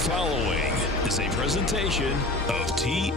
following is a presentation of TFNN.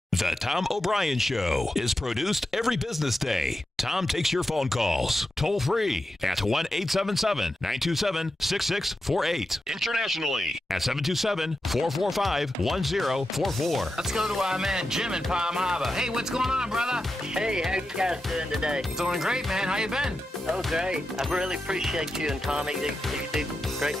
The Tom O'Brien Show is produced every business day. Tom takes your phone calls toll free at 1 877 927 6648. Internationally at 727 445 1044. Let's go to our man Jim in Palm Harbor. Hey, what's going on, brother? Hey, how you guys doing today? Doing great, man. How you been? Oh, great. I really appreciate you and Tommy. You, you do a great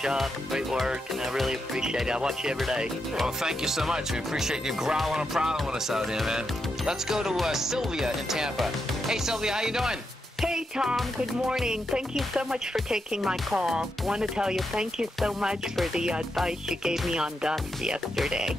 job, great work, and I really appreciate it. I watch you every day. Well, thank you so much. We appreciate you growling and prowling with us out here, man. Let's go to uh, Sylvia in Tampa. Hey, Sylvia, how you doing? Hey, Tom. Good morning. Thank you so much for taking my call. I want to tell you thank you so much for the advice you gave me on dust yesterday.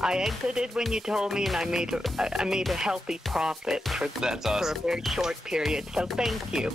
I exited when you told me, and I made a, I made a healthy profit for, That's for a very short period. So thank you.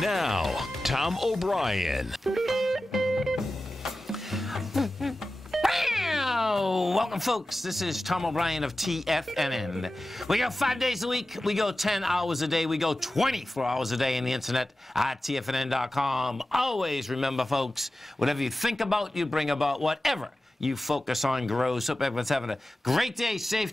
Now, Tom O'Brien. Welcome, folks. This is Tom O'Brien of TFNN. We go five days a week. We go 10 hours a day. We go 24 hours a day in the internet at TFNN.com. Always remember, folks, whatever you think about, you bring about. Whatever you focus on grows. Hope everyone's having a great day, safe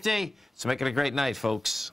day. So make it a great night, folks.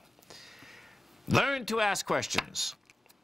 Learn to ask questions.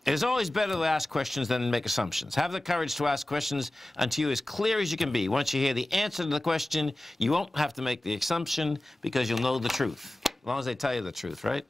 It is always better to ask questions than make assumptions. Have the courage to ask questions until you're as clear as you can be. Once you hear the answer to the question, you won't have to make the assumption because you'll know the truth. As long as they tell you the truth, right?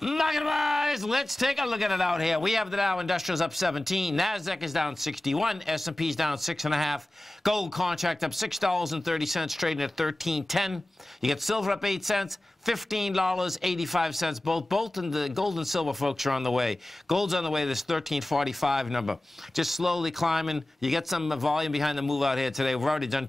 Market wise, let's take a look at it out here. We have the Dow Industrials up 17, Nasdaq is down 61, S&P's down six and a half, gold contract up six dollars and thirty cents, trading at 13.10. You get silver up eight cents, fifteen dollars eighty-five cents. Both, both in the gold and silver folks are on the way. Gold's on the way. This 13.45 number, just slowly climbing. You get some volume behind the move out here today. We've already done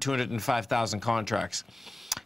205,000 contracts.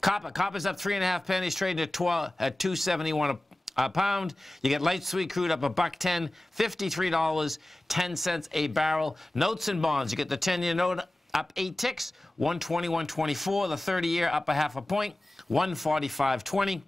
Copper, copper's up three and a half pennies, trading at 12 at 271 a a pound. You get light sweet crude up a buck ten, fifty-three dollars ten cents a barrel. Notes and bonds. You get the ten-year note up eight ticks, one twenty, one twenty-four. The thirty-year up a half a point, one forty-five twenty.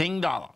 King dollar.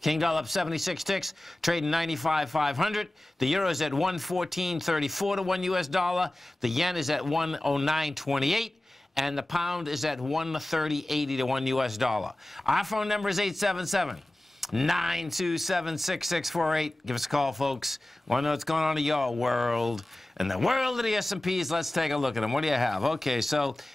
King dollar up 76 ticks, trading 95 500. The euro is at 114.34 to 1 US dollar. The yen is at 109.28 and the pound is at 130.80 to 1 US dollar. Our phone number is 877 927 6648. Give us a call, folks. Want to know what's going on in your world. In the world of the S&Ps, let's take a look at them. What do you have? Okay, so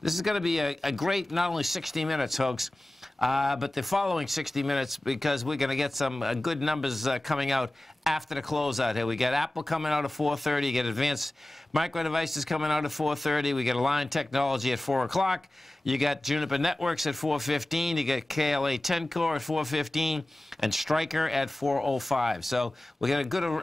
this is going to be a, a great, not only 60 minutes, folks, uh, but the following 60 minutes because we're going to get some uh, good numbers uh, coming out after the closeout here. We got Apple coming out at 4.30. You get Advanced Micro Devices coming out at 4.30. We get Align Technology at 4 o'clock. You got Juniper Networks at 4.15. You get KLA-Tencor at 4.15 and Stryker at 4.05. So we got a good ar-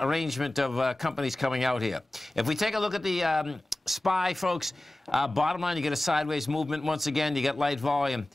arrangement of uh, companies coming out here. If we take a look at the um, SPY, folks, uh, bottom line, you get a sideways movement. Once again, you get light volume.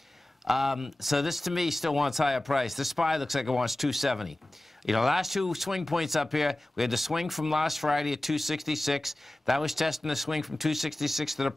Um, so this, to me, still wants higher price. This SPY looks like it wants 270. You know, last two swing points up here, we had the swing from last Friday at 266. That was testing the swing from 266 to the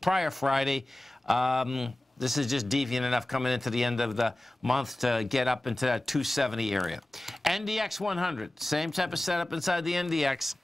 prior Friday. Um, this is just deviant enough coming into the end of the month to get up into that 270 area. NDX 100, same type of setup inside the NDX.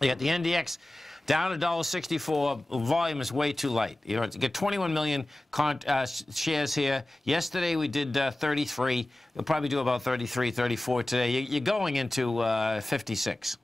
You got the NDX down $1.64. Volume is way too light. You know, you get 21 million uh, shares here. Yesterday we did uh, 33. You'll probably do about 33, 34 today. You- You're going into uh, 56.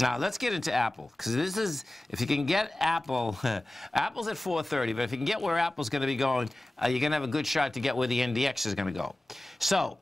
Now let's get into Apple because this is if you can get Apple, Apple's at 430, but if you can get where Apple's going to be going, uh, you're going to have a good shot to get where the NDX is going to go. So,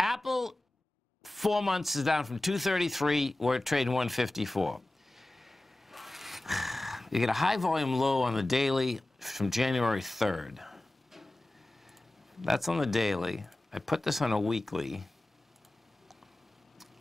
Apple, four months is down from 233. We're trading 154. You get a high volume low on the daily from January 3rd. That's on the daily. I put this on a weekly.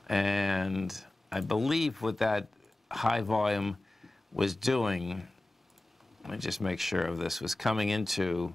And I believe what that high volume was doing, let me just make sure of this, was coming into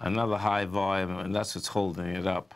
another high volume, and that's what's holding it up.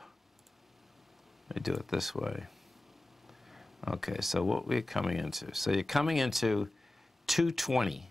Let me do it this way. Okay, so what we're coming into. So you're coming into 220,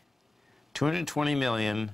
220 million.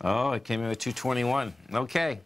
Oh, it came in with 221. Okay,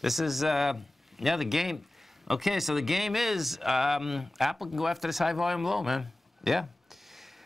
this is, uh, yeah, the game. Okay, so the game is um, Apple can go after this high volume low, man. Yeah.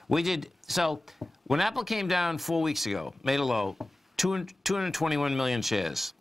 We did, so when Apple came down four weeks ago, made a low, 221 million shares,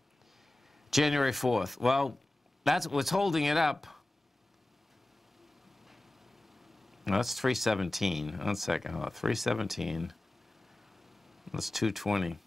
January 4th. Well, that's what's holding it up. No, that's 317. One second, hold on. 317. That's 220.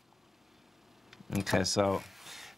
Okay, so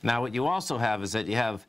now what you also have is that you have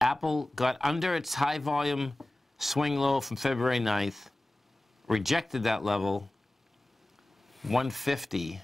Apple got under its high volume swing low from February 9th, rejected that level, 150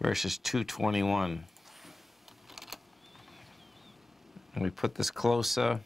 versus 221. And we put this closer.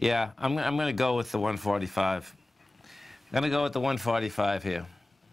Yeah, I'm, I'm going to go with the 145. I'm going to go with the 145 here.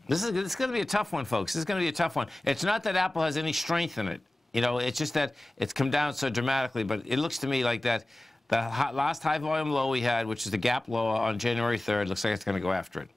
This is, is going to be a tough one, folks. This is going to be a tough one. It's not that Apple has any strength in it. You know, it's just that it's come down so dramatically, but it looks to me like that the last high volume low we had, which is the gap low on January 3rd, looks like it's going to go after it,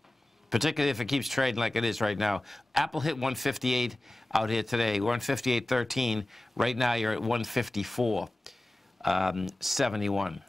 particularly if it keeps trading like it is right now. Apple hit 158 out here today, 158.13. Right now you're at 154.71, um,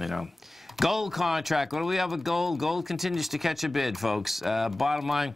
you know. Gold contract, what do we have with gold? Gold continues to catch a bid, folks. Uh, bottom line,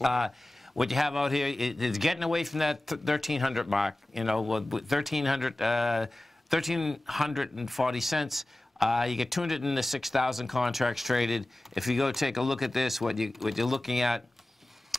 uh, what you have out here is getting away from that 1300 mark, you know, 1300, uh, 1340 cents. Uh, you get 206,000 contracts traded. If you go take a look at this, what, you, what you're looking at,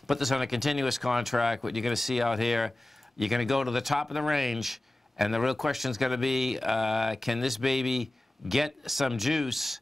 put this on a continuous contract, what you're going to see out here, you're going to go to the top of the range, and the real question is going to be, uh, can this baby get some juice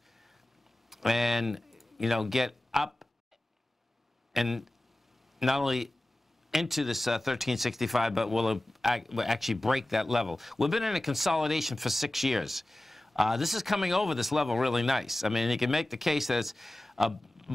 and, you know, get up and not only into this uh, 1365, but will actually break that level. We've been in a consolidation for six years. Uh, this is coming over this level really nice. I mean, you can make the case that it's a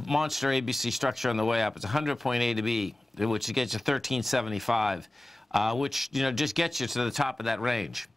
monster ABC structure on the way up. It's 100.A to B, which gets you 1375, uh, which you know just gets you to the top of that range.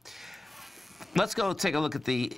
Let's go take a look at the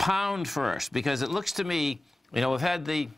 pound first, because it looks to me, you know, we've had the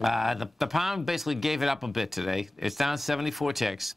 uh, the, the, pound basically gave it up a bit today. It's down 74 ticks.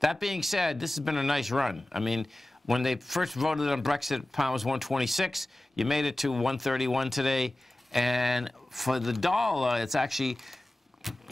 That being said, this has been a nice run. I mean, when they first voted on Brexit, pound was 126. You made it to 131 today. And for the dollar, it's actually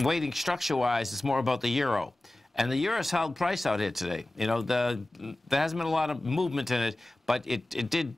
weighting structure-wise, it's more about the euro. And the euro's held price out here today. You know, the, there hasn't been a lot of movement in it, but it, it did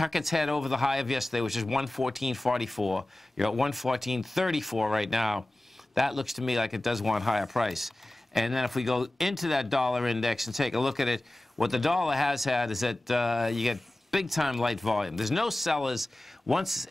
tuck its head over the high of yesterday, which is 114.44. You're at 114.34 right now. That looks to me like it does want higher price. And then if we go into that dollar index and take a look at it, what the dollar has had is that uh, you get big time light volume. There's no sellers. Once,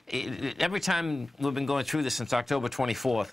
every time we've been going through this since October 24th,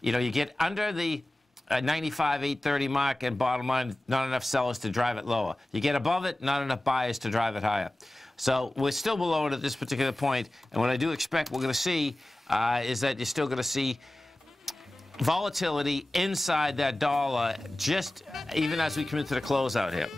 you know, you get under the uh, 95, 830 mark, and bottom line, not enough sellers to drive it lower. You get above it, not enough buyers to drive it higher. So we're still below it at this particular point. And what I do expect we're going to see uh, is that you're still going to see volatility inside that dollar just even as we come into the closeout here.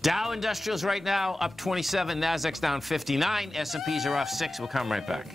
Dow Industrials right now up 27, Nasdaq's down 59, S&Ps are off 6. We'll come right back.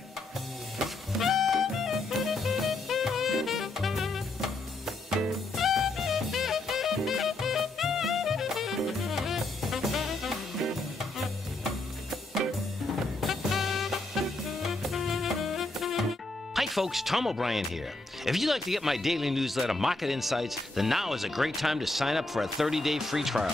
Folks, Tom O'Brien here. If you'd like to get my daily newsletter, Market Insights, then now is a great time to sign up for a 30-day free trial.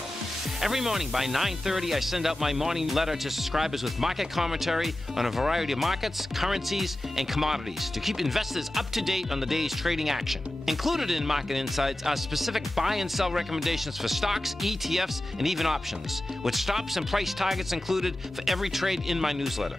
Every morning by 9.30, I send out my morning letter to subscribers with market commentary on a variety of markets, currencies, and commodities to keep investors up to date on the day's trading action. Included in Market Insights are specific buy and sell recommendations for stocks, ETFs, and even options, with stops and price targets included for every trade in my newsletter.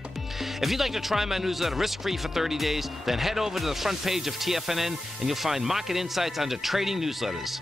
If you'd like to try my newsletter risk-free for 30 days, then head over to the front page of TFNN and you'll find market insights under trading newsletters.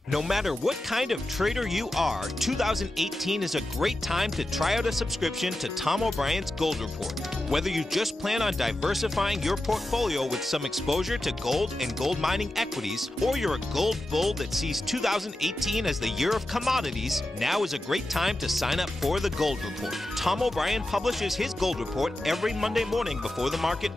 No matter what kind of trader you are, 2018 is a great time to try out a subscription to Tom O'Brien's Gold Report. Whether you just plan on diversifying your portfolio with some exposure to gold and gold mining equities, or you're a gold bull that sees 2018 as the year of commodities, now is a great time to sign up for the Gold Report. Tom O'Brien publishes his Gold Report every Monday morning before the market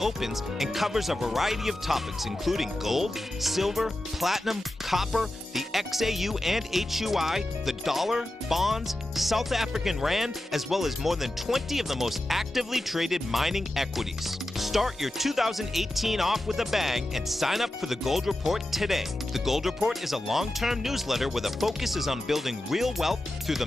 opens and covers a variety of topics, including gold, silver, platinum, copper, the XAU and HUI, the dollar, bonds, South African Rand, as well as more than 20 of the most actively traded mining equities. Start your 2018 off with a bang and sign up for the Gold Report today. The Gold Report is a long term newsletter where the focus is on building real wealth through the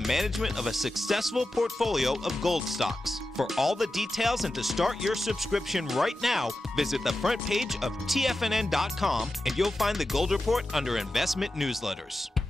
management of a successful portfolio of gold stocks. For all the details and to start your subscription right now, visit the front page of TFNN.com and you'll find the Gold Report under Investment Newsletters.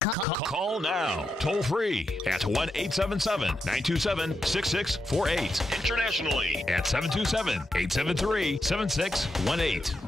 Call now, toll free at 1 877 927 6648. Internationally at 727 873 7618.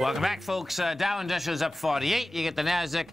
Welcome back, folks. Uh, Dow Industrials up 48. You get the Nasdaq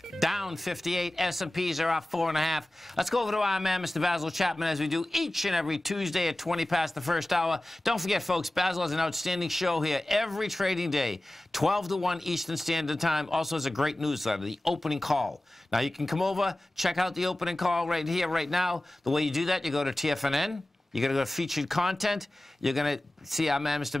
down 58. S&Ps are off four and a half. Let's go over to our man, Mr. Basil Chapman, as we do each and every Tuesday at 20 past the first hour. Don't forget, folks, Basil has an outstanding show here every trading day, 12 to 1 Eastern Standard Time. Also has a great newsletter, The Opening Call. Now, you can come over, check out the opening call right here, right now. The way you do that, you go to TFNN. You're going to go to featured content. You're going to see our man, Mr.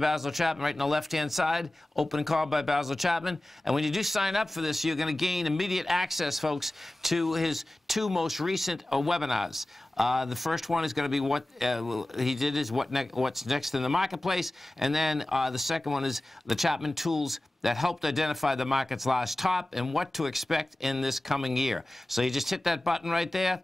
Basil Chapman, right on the left-hand side, open call by Basil Chapman. And when you do sign up for this, you're going to gain immediate access, folks, to his two most recent uh, webinars. Uh, the first one is going to be what uh, he did is what ne what's next in the marketplace, and then uh, the second one is the Chapman tools that helped identify the market's last top and what to expect in this coming year. So you just hit that button right there.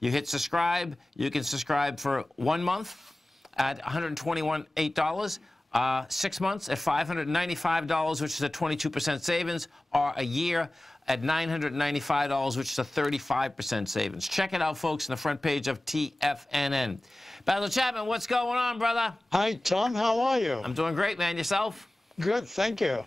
You hit subscribe. You can subscribe for one month at $121.8. Uh, six months at $595, which is a 22% savings, or a year at $995, which is a 35% savings. Check it out, folks, on the front page of TFNN. Basil Chapman, what's going on, brother? Hi, Tom. How are you? I'm doing great, man. Yourself? Good, thank you.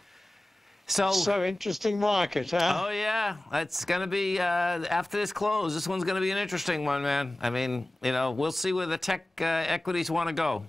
So, so interesting market, huh? Oh yeah, it's going to be uh, after this close. This one's going to be an interesting one, man. I mean, you know, we'll see where the tech uh, equities want to go.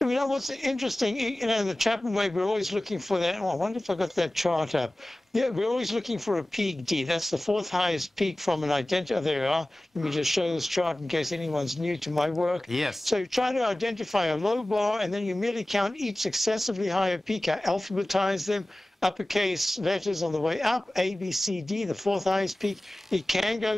You know what's interesting? You know, the Chapman Wave, we're always looking for that. Oh, I wonder if I got that chart up. Yeah, we're always looking for a peak D. That's the fourth highest peak from an identity. Oh, there we are. Let me just show this chart in case anyone's new to my work. Yes. So you try to identify a low bar, and then you merely count each successively higher peak. I alphabetize them uppercase letters on the way up, A, B, C, D, the fourth highest peak. It can go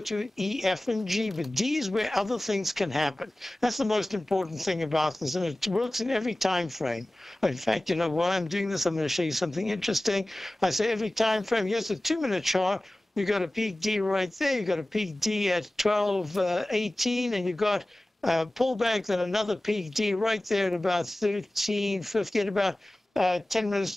to E, F, and G, but D is where other things can happen. That's the most important thing about this, and it works in every time frame. In fact, you know, while I'm doing this, I'm going to show you something interesting. I say every time frame, here's a two-minute chart. You got a peak D right there. You got a peak D at 12, uh, 18, and you got uh, pullback, then another peak D right there at about 13, 15, at about uh, 10 minutes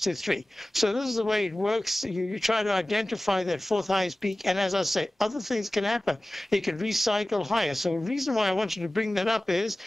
to 3. So this is the way it works. You, you, try to identify that fourth highest peak. And as I say, other things can happen. It can recycle higher. So the reason why I want you to bring that up is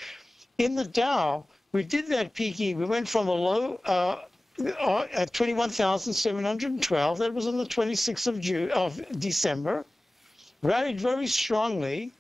in the Dow, we did that peaking. We went from a low uh, uh at 21,712. That was on the 26th of June of December. Rallied very strongly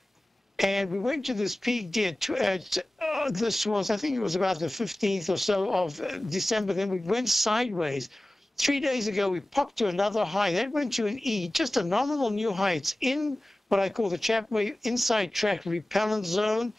and we went to this peak at, at uh, this was, I think it was about the 15th or so of uh, December. Then we went sideways. Three days ago, we popped to another high. That went to an E, just a nominal new high. It's in what I call the Chapman inside track repellent zone.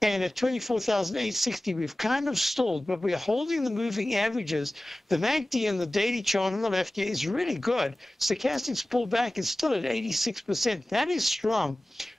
And at 24,860, we've kind of stalled, but we're holding the moving averages. The MACD and the daily chart on the left here is really good. Stochastic's pulled back is still at 86%. That is strong.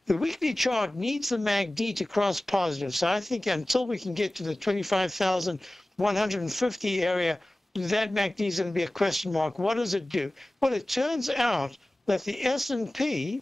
The weekly chart needs the MACD to cross positive. So I think until we can get to the 25,150 area, that MACD is going to be a question mark. What does it do? Well, it turns out that the S&P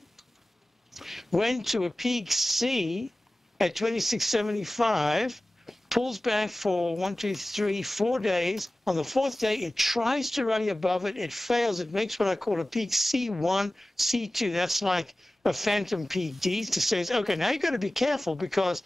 went to a peak C at 2675, pulls back for one, two, three, four days. On the fourth day, it tries to rally above it. It fails. It makes what I call a peak C1, C2. That's like a phantom peak D to say, okay, now you've got to be careful because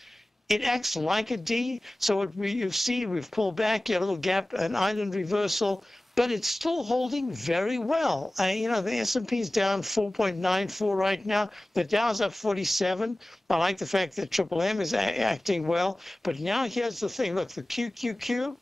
it acts like a D. So what we, you see, we've pulled back a little gap, an island reversal but it's still holding very well. You know, the S&P is down 4.94 right now. The Dow's up 47. I like the fact that Triple M is acting well. But now here's the thing. Look, the QQQ,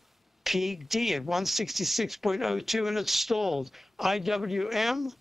peak D at 166.02, and it's stalled. IWM,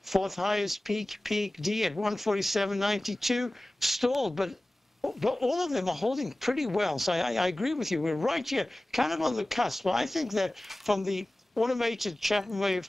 fourth highest peak, peak D at 147.92, stalled. But but all of them are holding pretty well. So I, I, agree with you. We're right here, kind of on the cusp. But I think that from the automated Chapman wave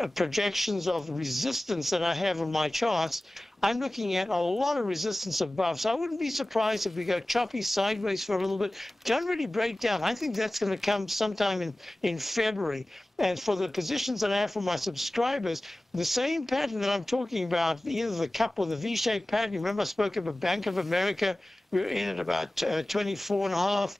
uh, projections of resistance that I have on my charts, I'm looking at a lot of resistance above. So I wouldn't be surprised if we go choppy sideways for a little bit. Don't really break down. I think that's going to come sometime in, in February. And for the positions that I have for my subscribers, the same pattern that I'm talking about, either the cup or the V-shaped pattern. Remember I spoke of a Bank of America. We are in at about uh, 24 and a half.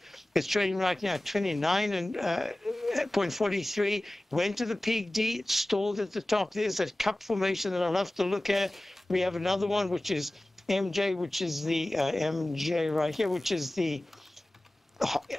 It's trading right now at 29 and uh, 0.43. Went to the peak D, stalled at the top. There's that cup formation that I love to look at. We have another one, which is MJ, which is the uh, MJ right here, which is the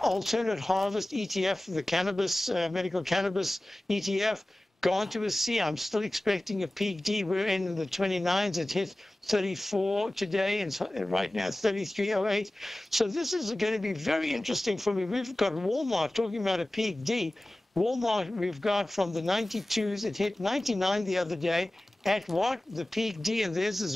alternate harvest ETF, the cannabis, uh, medical cannabis ETF, gone to a C. I'm still expecting a peak D. We're in the 29s. It hit 34 today, and right now 33.08. So this is going to be very interesting for me. We've got Walmart talking about a peak D. Walmart, we've got from the 92s. It hit 99 the other day. At what? The peak D, and there's this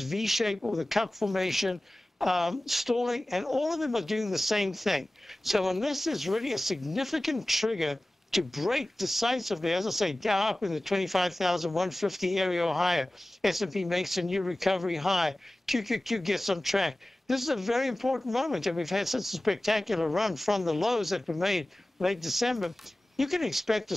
V shape or the cup formation um, stalling, and all of them are doing the same thing. So unless there's really a significant trigger to break decisively, as I say, down up in the 25,150 area or higher, S&P makes a new recovery high, QQQ gets on track. This is a very important moment, and we've had such a spectacular run from the lows that were made late December you can expect a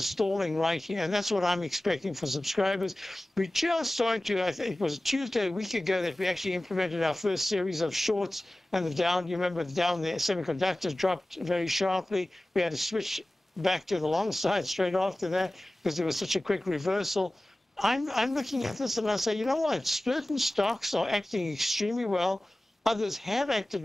stalling right here, and that's what I'm expecting for subscribers. We just started to, I think it was Tuesday, a week ago, that we actually implemented our first series of shorts, and the down, you remember the down the semiconductors dropped very sharply. We had to switch back to the long side straight after that because there was such a quick reversal. I'm, I'm looking at this and I say, you know what? Certain stocks are acting extremely well. Others have acted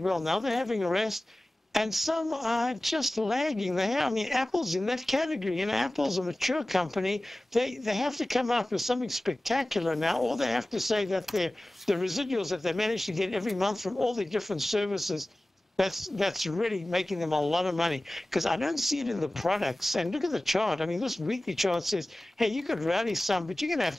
well. Now they're having a rest and some are just lagging. They have, I mean, Apple's in that category. And Apple's a mature company. They they have to come up with something spectacular now, or they have to say that the the residuals that they manage to get every month from all the different services. That's that's really making them a lot of money because I don't see it in the products. And look at the chart. I mean, this weekly chart says, hey, you could rally some, but you're going to have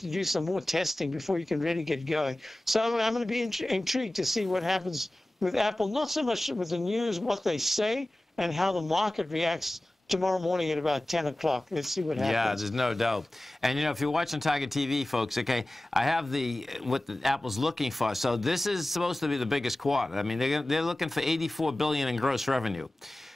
to do some more testing before you can really get going. So I'm going to be intrigued to see what happens with Apple, not so much with the news, what they say, and how the market reacts tomorrow morning at about 10 o'clock. Let's see what happens. Yeah, there's no doubt. And, you know, if you're watching Tiger TV, folks, okay, I have the what the Apple's looking for. So this is supposed to be the biggest quarter. I mean, they're, they're looking for 84 billion in gross revenue.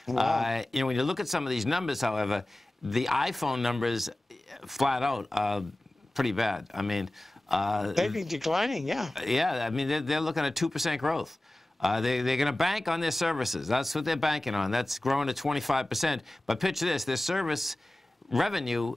Wow. Uh, you know, when you look at some of these numbers, however, the iPhone numbers, flat out, are pretty bad. I mean... Uh, They've been declining, yeah. Yeah, I mean, they're, they're looking at 2% growth. Uh, they, they're going to bank on their services. That's what they're banking on. That's growing to 25%. But picture this, their service revenue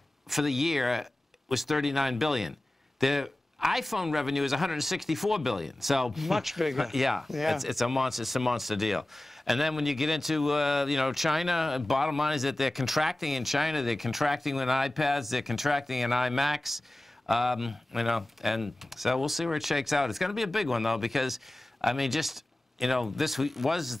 for the year was 39 billion. Their iPhone revenue is 164 billion. So much bigger. Yeah, yeah. It's, it's, a monster. It's a monster deal. And then when you get into uh, you know China, bottom line is that they're contracting in China. They're contracting with iPads. They're contracting in iMacs. Um, you know, and so we'll see where it shakes out. It's going to be a big one though because, I mean, just you know, this was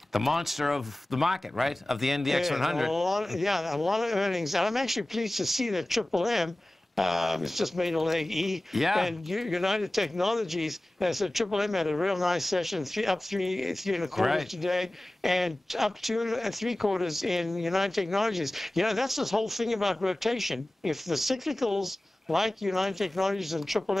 the monster of the market, right? Of the NDX Yeah, 100. A lot, yeah, a lot of earnings. And I'm actually pleased to see that Triple M um, it's just made a leg E. Yeah. And United Technologies, uh, so Triple M had a real nice session, three, up three, three and a quarter Right. today, and up two and three quarters in United Technologies. You know, that's this whole thing about rotation. If the cyclicals like United Technologies and Triple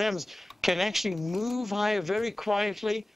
M's can actually move higher very quietly,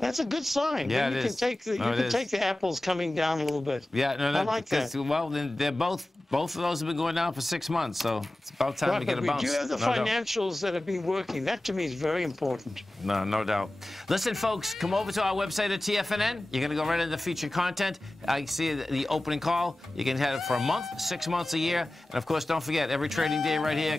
that's a good sign. Yeah, Then it you can is. take the you it can take the apples coming down a little bit. Yeah, no, I like that. Well, then they're both both of those have been going down for six months, so it's about time Right, to get a we bounce. do have the no, doubt. financials that have been working. That to me is very important. No, no doubt. Listen, folks, come over to our website at TFNN. You're going to go right into the featured content. I see the, the opening call. You can have it for a month, six months, a year. And of course, don't forget, every trading day right here, you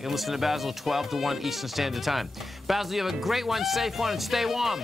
can listen to Basil 12 to 1 Eastern Standard Time. Basil, you have a great one, safe one, and stay warm.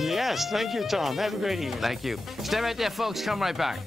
Yes, thank you, Tom. Have a great evening. Thank you. Stay right there, folks. Come right back.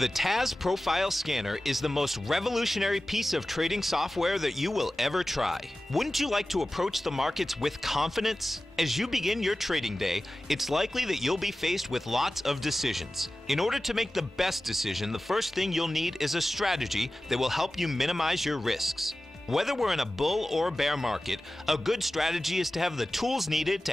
The TAS Profile Scanner is the most revolutionary piece of trading software that you will ever try. Wouldn't you like to approach the markets with confidence? As you begin your trading day, it's likely that you'll be faced with lots of decisions. In order to make the best decision, the first thing you'll need is a strategy that will help you minimize your risks. Whether we're in a bull or bear market, a good strategy is to have the tools needed to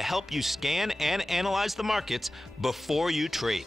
help you scan and analyze the markets before you trade.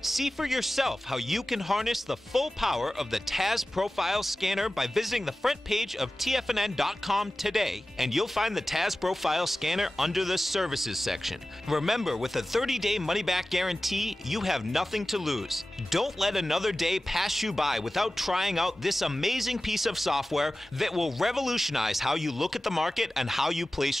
See for yourself how you can harness the full power of the TAS Profile Scanner by visiting the front page of TFNN.com today, and you'll find the TAS Profile Scanner under the Services section. Remember, with a 30 day money back guarantee, you have nothing to lose. Don't let another day pass you by without trying out this amazing piece of software that will revolutionize how you look at the market and how you place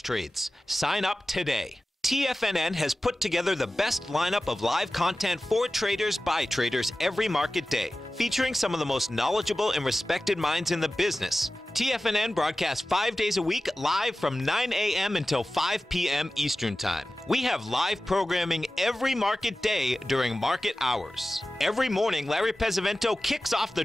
trades. Sign up today. TFNN has put together the best lineup of live content for traders by traders every market day, featuring some of the most knowledgeable and respected minds in the business. TFNN broadcasts five days a week live from 9 a.m. until 5 p.m. Eastern Time. We have live programming every market day during market hours. Every morning, Larry Pesavento kicks off the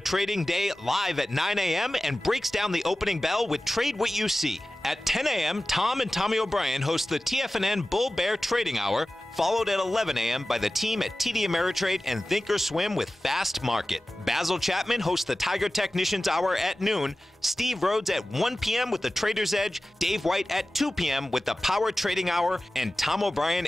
trading day live at 9 a.m. and breaks down the opening bell with Trade What You See. At 10 a.m., Tom and Tommy O'Brien host the TFNN Bull Bear Trading Hour, followed at 11 a.m. by the team at TD Ameritrade and Thinkorswim with Fast Market. Basil Chapman hosts the Tiger Technicians Hour at noon, Steve Rhodes at 1 p.m. with the Trader's Edge, Dave White at 2 p.m. with the Power Trading Hour, and Tom O'Brien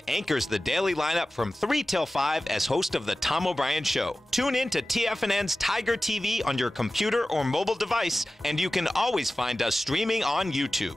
anchors the daily lineup from 3 till 5 as host of the Tom O'Brien Show. Tune in to TFNN's Tiger TV on your computer or mobile device, and you can always find us streaming on YouTube.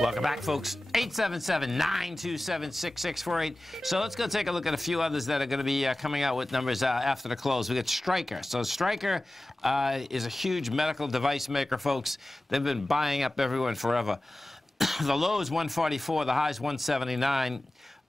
Welcome back, folks. 877-927-6648. So let's go take a look at a few others that are going to be uh, coming out with numbers uh, after the close. We got Stryker. So Stryker uh, is a huge medical device maker, folks. They've been buying up everyone forever. the low is 144. The high is 179.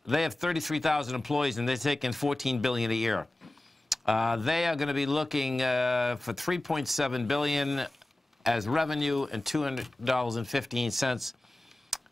They have 33,000 employees, and they're taking 14 billion a year. Uh, they are going to be looking uh, for 3.7 billion as revenue and $200.15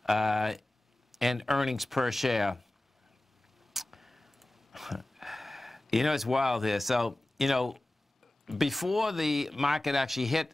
uh, and earnings per share. You know, it's wild here. So, you know, before the market actually hit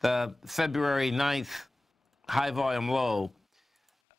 the February 9th high volume low,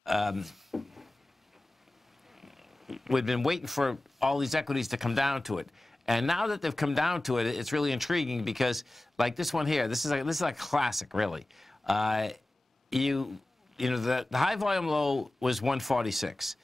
um, we've been waiting for all these equities to come down to it. And now that they've come down to it, it's really intriguing because, like this one here, this is like this is like classic, really. Uh, you, you know, the, the high volume low was 146.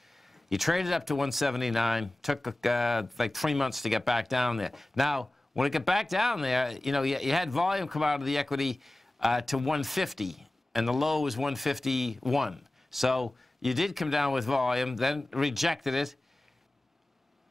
You traded up to 179. Took uh, like three months to get back down there. Now, when it got back down there, you know, you, you had volume come out of the equity uh, to 150, and the low was 151. So you did come down with volume, then rejected it.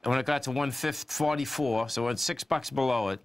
And when it got to 144, so it's six bucks below it,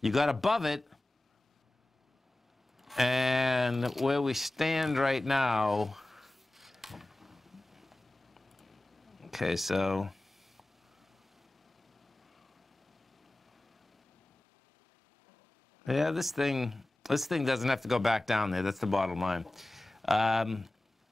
you got above it. And where we stand right now, okay, so yeah, this thing, this thing doesn't have to go back down there. That's the bottom line. Um,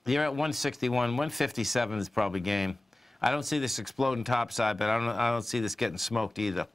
you're at 161, 157 is probably game. I don't see this exploding topside, but I don't, I don't see this getting smoked either.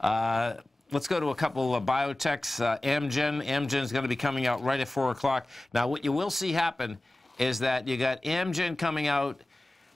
Uh, let's go to a couple of biotechs. Uh, Amgen. Amgen is going to be coming out right at 4 o'clock. Now, what you will see happen is that you got Amgen coming out.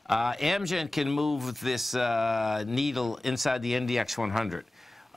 Uh, Amgen can move this uh, needle inside the NDX 100.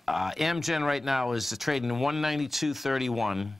Uh, Amgen right now is trading 192.31.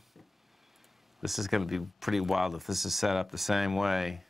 This is going to be pretty wild if this is set up the same way.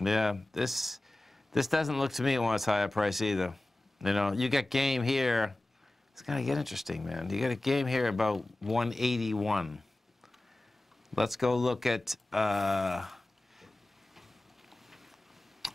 Yeah, this this doesn't look to me wants higher price either. You know, you got game here. It's gonna get interesting, man. You got a game here about 181. Let's go look at uh,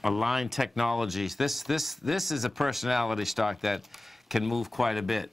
Align Technologies. This this this is a personality stock that can move quite a bit.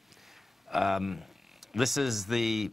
Um, this is the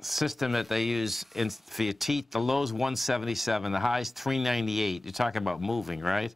system that they use in, for your teeth. The low's 177, the high's 398. You're talking about moving, right?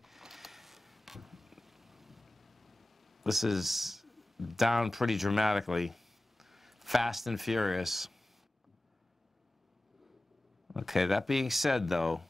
This is down pretty dramatically. Fast and furious. Okay, that being said, though,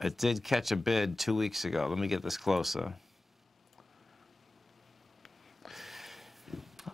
it did catch a bid two weeks ago. Let me get this closer.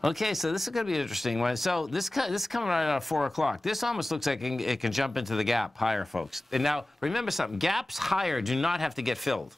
Okay, so this is going to be interesting one. So this this is coming right out of 4 o'clock. This almost looks like it can, it can jump into the gap higher, folks. And now, remember something. Gaps higher do not have to get filled.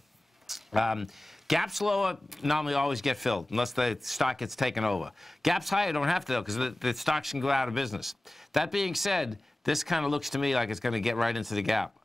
Um, gaps lower normally always get filled unless the stock gets taken over. Gaps higher don't have to, because the, the stocks can go out of business. That being said, this kind of looks to me like it's going to get right into the gap.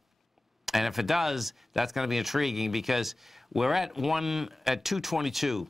And if it does, that's going to be intriguing because we're at one at 222.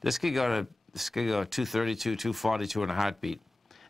This could go to this could go 232, 242 in a heartbeat.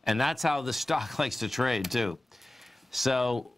And that's how the stock likes to trade, too. So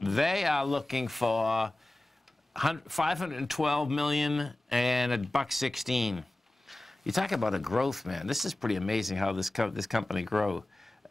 they are looking for 512 million and a buck 16. You talk about a growth, man. This is pretty amazing how this co this company grow.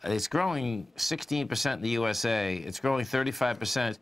It's growing 16% in the USA. It's growing 35%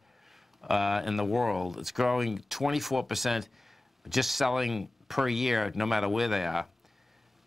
uh, in the world. It's growing 24% just selling per year, no matter where they are.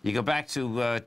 You go back to uh,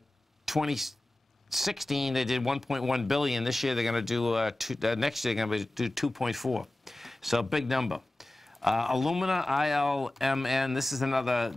2016, they did 1.1 billion. This year they're going to do uh, two, uh, next year they're going to do 2.4. So big number. Uh, Illumina ILMN. This is another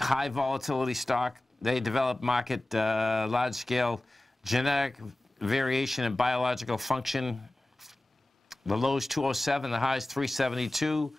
high volatility stock. They develop market uh, large scale genetic variation in biological function. The low's 207, the high's 372.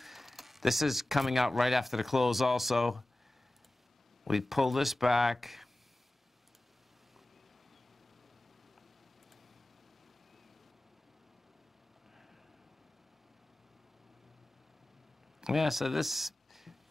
This is coming out right after the close also. We pull this back. Yeah, so this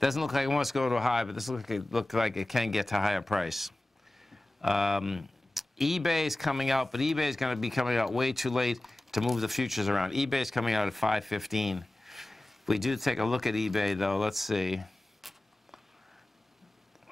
doesn't look like it wants to go to a high, but this looks like it, look like it can get to a higher price. Um, eBay is coming out, but eBay is going to be coming out way too late to move the futures around. eBay is coming out at 515. If we do take a look at eBay, though, let's see.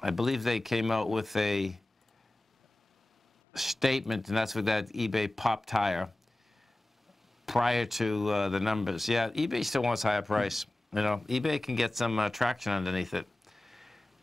I believe they came out with a statement, and that's with that eBay pop tire prior to uh, the numbers. Yeah, eBay still wants higher price. You know, eBay can get some uh, traction underneath it.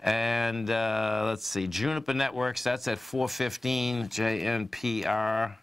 And uh, let's see, Juniper Networks, that's at 415, JNPR.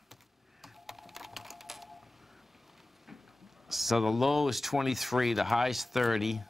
So the low is 23, the high is 30.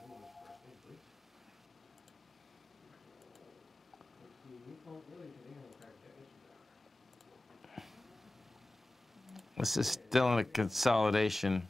This is still in a consolidation.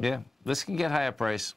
Yeah, this can get higher price.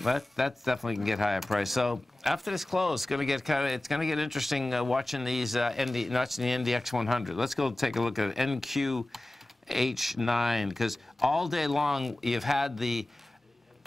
That that definitely can get higher price. So after this close, it's gonna get kind of it's gonna get interesting uh, watching these uh, ND, watching the NDX 100. Let's go take a look at NQH9 because all day long you've had the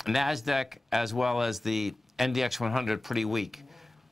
Nasdaq as well as the NDX 100 pretty weak.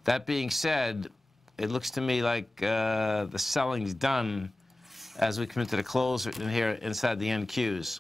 That being said, it looks to me like uh, the selling's done as we come into the close in here inside the NQs.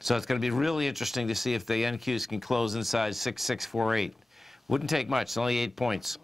So it's going to be really interesting to see if the NQs can close inside 6648. Wouldn't take much, it's only eight points.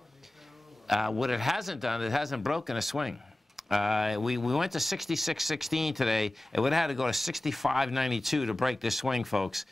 Uh, what it hasn't done, it hasn't broken a swing. Uh, we, we went to 66.16 today. It would have had to go to 65.92 to break this swing, folks.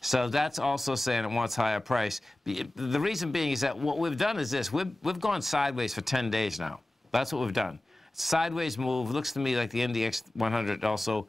So that's also saying it wants higher price. The reason being is that what we've done is this. We've, we've gone sideways for 10 days now. That's what we've done. Sideways move. Looks to me like the NDX 100 also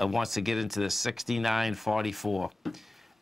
uh, wants to get into the 69.44.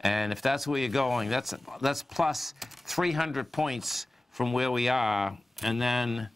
And if that's where you're going, that's, that's plus 300 points from where we are. And then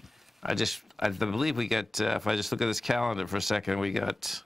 I just, I believe we get, uh, if I just look at this calendar for a second, we got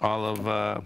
all of, uh,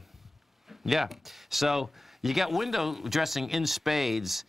yeah. So you got window dressing in spades,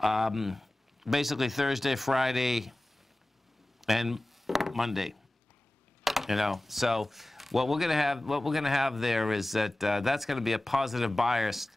um, basically Thursday, Friday, and Monday. You know, so what we're gonna have, what we're gonna have there is that uh, that's gonna be a positive bias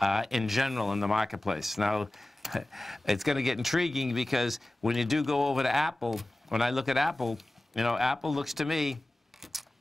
uh, in general in the marketplace. Now, it's gonna get intriguing because when you do go over to Apple, when I look at Apple, you know, Apple looks to me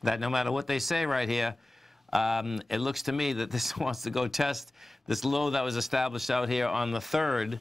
that no matter what they say right here, um, it looks to me that this wants to go test this low that was established out here on the 3rd,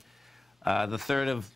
uh, the 3rd of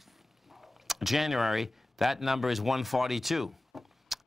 January. That number is 142.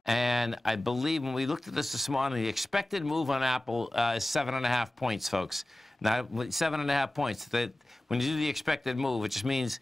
And I believe when we looked at this this morning, the expected move on Apple uh, is seven and a half points, folks. Now, seven and a half points. That when you do the expected move, it just means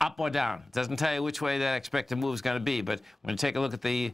up or down. It doesn't tell you which way that expected move is going to be. But when you take a look at the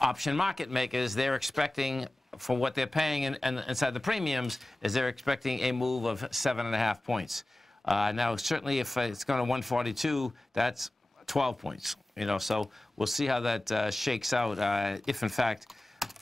option market makers, they're expecting for what they're paying in, in, inside the premiums is they're expecting a move of seven and a half points. Uh, now, certainly if it's going to 142, that's 12 points. You know, so we'll see how that uh, shakes out. Uh, if in fact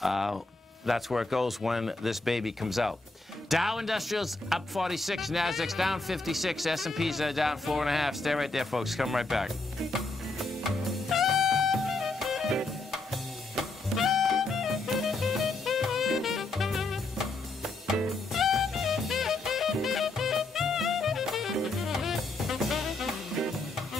uh, that's where it goes when this baby comes out. Dow Industrials up 46, Nasdaq's down 56, S&P's down four and a half. Stay right there, folks. Come right back.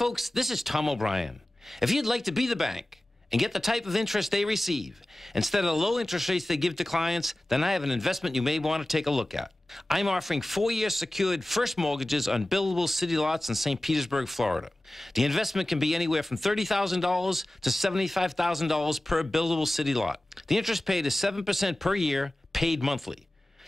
Folks, this is Tom O'Brien. If you'd like to be the bank and get the type of interest they receive instead of the low interest rates they give to clients, then I have an investment you may want to take a look at. I'm offering four year secured first mortgages on buildable city lots in St. Petersburg, Florida. The investment can be anywhere from $30,000 to $75,000 per buildable city lot. The interest paid is 7% per year, paid monthly.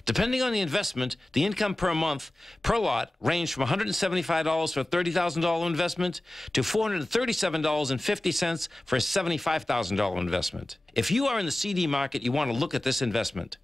Depending on the investment, the income per month per lot ranged from $175 for a $30,000 investment to $437.50 for a $75,000 investment. If you are in the CD market, you want to look at this investment.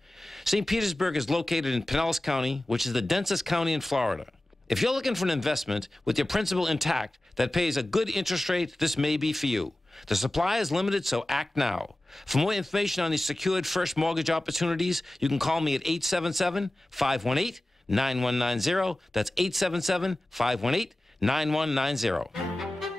St. Petersburg is located in Pinellas County, which is the densest county in Florida. If you're looking for an investment with your principal intact that pays a good interest rate, this may be for you. The supply is limited, so act now. For more information on these secured first mortgage opportunities, you can call me at 877 518 9190. That's 877 518 9190.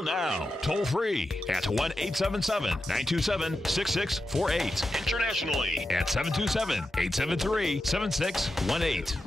Call now, toll free at 1 877 927 6648. Internationally at 727 873 7618.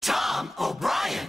Tom O'Brien.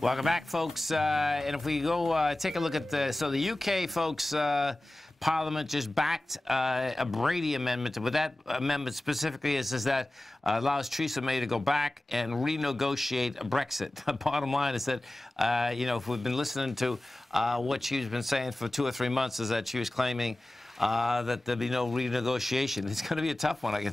Welcome back, folks. Uh, and if we go uh, take a look at the so the UK folks. Uh, Parliament just backed uh, a Brady amendment. What that amendment specifically is, is that uh, allows Theresa May to go back and renegotiate a Brexit. The bottom line is that, uh, you know, if we've been listening to uh, what she's been saying for two or three months, is that she was claiming uh, that there'll be no renegotiation. It's going to be a tough one, I can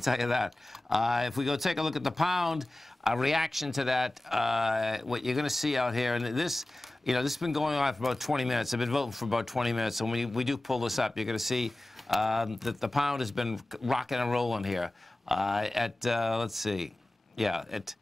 tell you that. Uh, if we go take a look at the pound, a reaction to that, uh, what you're going to see out here, and this, you know, this has been going on for about 20 minutes. I've been voting for about 20 minutes. So when we, we do pull this up, you're going to see um, that the pound has been rocking and rolling here. Uh, at, uh, let's see, yeah, at,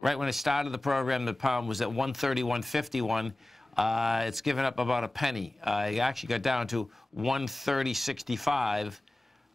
right when I started the program, the pound was at 131.51. Uh, it's given up about a penny. Uh, it actually got down to 130.65.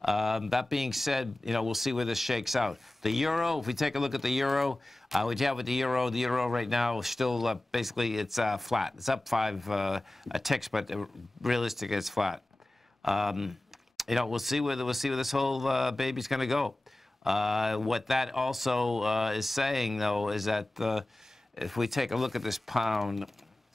Um, that being said, you know, we'll see where this shakes out. The euro, if we take a look at the euro, uh, what you have with the euro, the euro right now is still uh, basically it's uh, flat. It's up five uh, ticks, but realistic it's flat. Um, you know, we'll see where the, we'll see where this whole uh, baby's going to go. Uh, what that also uh, is saying, though, is that if we take a look at this pound,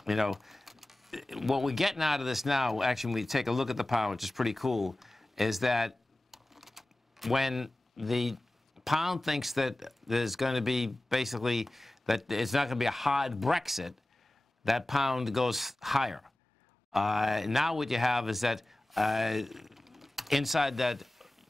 you know, what we're getting out of this now, actually, when we take a look at the pound, which is pretty cool, is that when the pound thinks that there's going to be basically that it's not going to be a hard Brexit, that pound goes higher. Uh, now what you have is that uh, inside that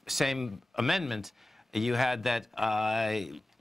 same amendment, you had that uh,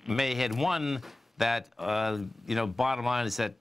May had won that, uh, you know, bottom line is that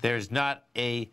there's not a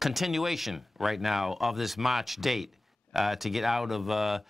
continuation right now of this March date uh, to get out of uh,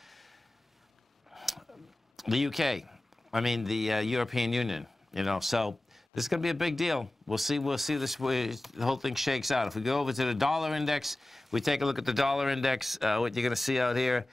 the UK, I mean the uh, European Union, you know, so this is going to be a big deal. We'll see. We'll see this way the whole thing shakes out. If we go over to the dollar index, we take a look at the dollar index. Uh, what you're going to see out here,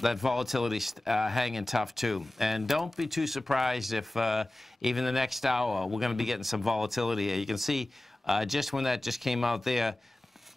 that volatility uh, hanging tough too. And don't be too surprised if uh, even the next hour we're going to be getting some volatility. Here. You can see uh, just when that just came out there,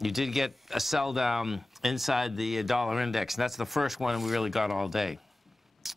you did get a sell down inside the uh, dollar index, and that's the first one we really got all day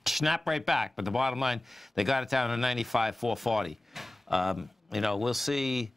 snap right back. But the bottom line, they got it down to 95, 440. Um, you know, we'll see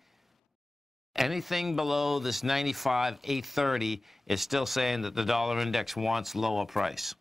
anything below this 95, 830 is still saying that the dollar index wants lower price.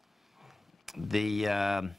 The um,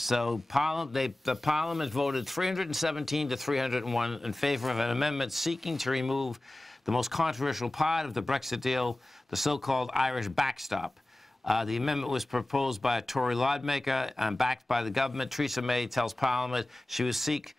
so parliament, they, the Parliament voted 317 to 301 in favor of an amendment seeking to remove the most controversial part of the Brexit deal, the so-called Irish backstop. Uh, the amendment was proposed by a Tory lawmaker and backed by the government. Theresa May tells Parliament she will seek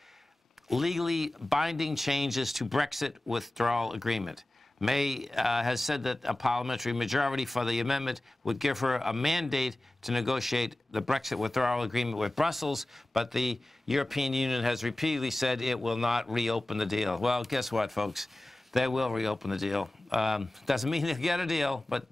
legally binding changes to Brexit withdrawal agreement. May uh, has said that a parliamentary majority for the amendment would give her a mandate to negotiate the Brexit withdrawal agreement with Brussels, but the European Union has repeatedly said it will not reopen the deal. Well, guess what, folks? They will reopen the deal. Um, doesn't mean they'll get a deal, but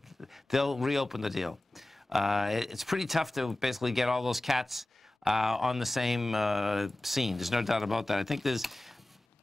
they'll reopen the deal. Uh, it's pretty tough to basically get all those cats uh, on the same uh, scene. There's no doubt about that. I think there's,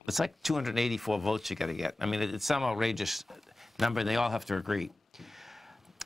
it's like 284 votes you got to get. I mean, it's some outrageous number. They all have to agree.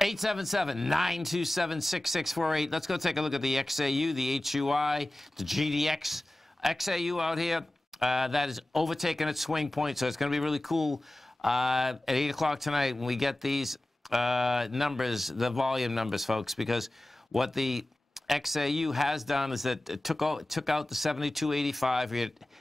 877-927-6648. Let's go take a look at the XAU, the HUI, the GDX. XAU out here, uh, that is overtaking its swing point, so it's going to be really cool uh, at 8 o'clock tonight when we get these uh, numbers, the volume numbers, folks, because what the XAU has done is that it took out, took out the 72.85. We had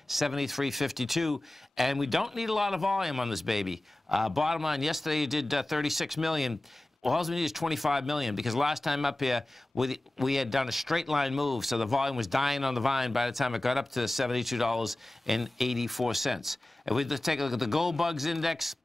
73.52, and we don't need a lot of volume on this baby. Uh, bottom line, yesterday you did uh, 36 million. Well, all we need is 25 million because last time up here we, we had done a straight line move, so the volume was dying on the vine by the time it got up to $72.84. And we just take a look at the gold bugs index,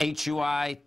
HUI,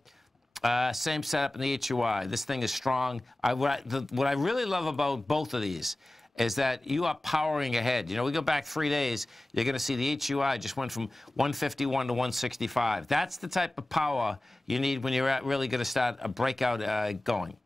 uh, same setup in the HUI. This thing is strong. I, what, I, the, what I really love about both of these is that you are powering ahead. You know, we go back three days, you're going to see the HUI just went from 151 to 165. That's the type of power you need when you're really going to start a breakout uh, going.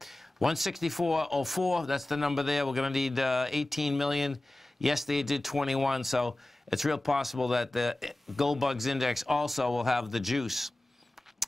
164.04, that's the number there. We're going to need uh, 18 million. Yesterday it did 21, so it's real possible that the gold bugs index also will have the juice.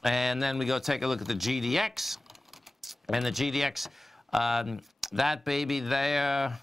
And then we go take a look at the GDX. And the GDX, um, that baby there,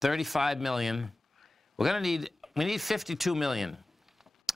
35 million. We're going to need, we need 52 million.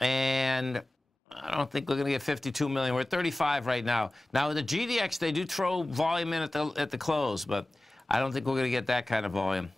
And I don't think we're going to get 52 million. We're at 35 right now. Now, the GDX, they do throw volume in at the, at the close, but I don't think we're going to get that kind of volume.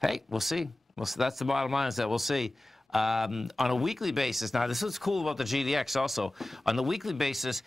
Hey, we'll see. We'll see. That's the bottom line is that we'll see. Um, on a weekly basis, now this is cool about the GDX also. On the weekly basis,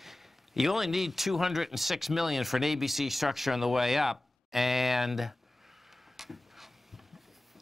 you only need 206 million for an ABC structure on the way up, and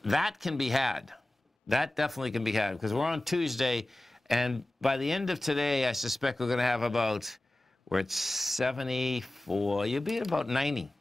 that can be had. That definitely can be had because we're on Tuesday, and by the end of today, I suspect we're going to have about, we're at 74. You'll be at about 90.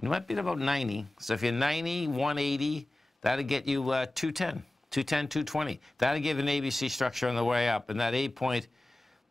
You might be at about 90. So if you're 90, 180, that'll get you uh, 210, 210, 220. That'll give an ABC structure on the way up, and that 8 point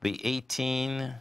be 18,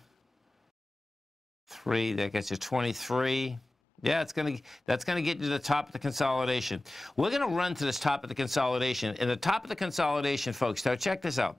3, that gets you 23. Yeah, it's gonna that's gonna get you to the top of the consolidation. We're gonna run to this top of the consolidation. In the top of the consolidation, folks, now check this out.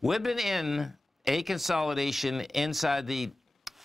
We've been in a consolidation inside the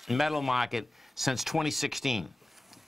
metal market since 2016.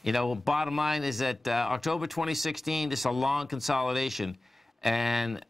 You know, bottom line is that uh, October 2016, this is a long consolidation. And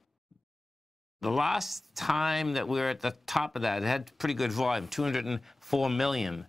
the last time that we were at the top of that, it had pretty good volume, 204 million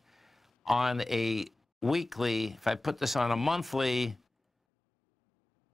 on a weekly, if I put this on a monthly,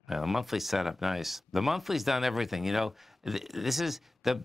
well, the monthly setup, nice. The monthly's done everything, you know. This is the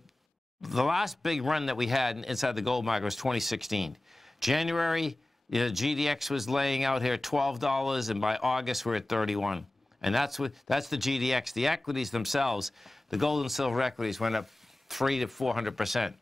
the last big run that we had inside the gold market was 2016. January, you know, GDX was laying out here $12, and by August we're at 31. And that's what that's the GDX. The equities themselves, the gold and silver equities went up three to 400 percent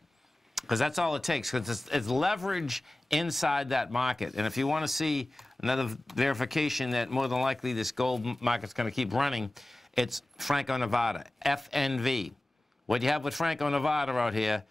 because that's all it takes because it's, it's, leverage inside that market. And if you want to see another verification that more than likely this gold market's going to keep running, it's Franco-Nevada, FNV. What you have with Franco-Nevada out here,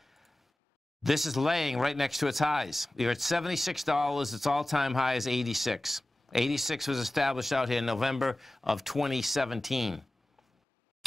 this is laying right next to its highs. You're at $76. Its all-time high is 86. 86 was established out here in November of 2017.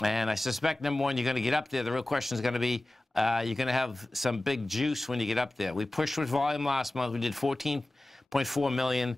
And I suspect, number one, you're going to get up there. The real question is going to be, uh, you're going to have some big juice when you get up there. We pushed with volume last month. We did 14.4 million.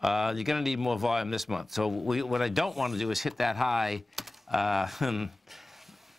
Uh, you're going to need more volume this month. So we, what I don't want to do is hit that high. Uh,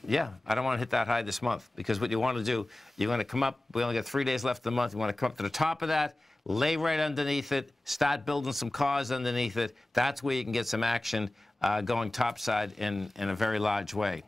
yeah, I don't want to hit that high this month because what you want to do, you're going to come up. We only got three days left of the month. You want to come up to the top of that, lay right underneath it, start building some cars underneath it. That's where you can get some action uh, going topside in, in a very large way.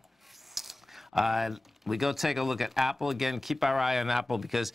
We go take a look at Apple again. Keep our eye on Apple because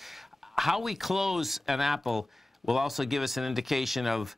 how we close an Apple will also give us an indication of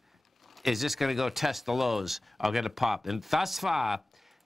is this going to go test the lows or get a pop. And thus far,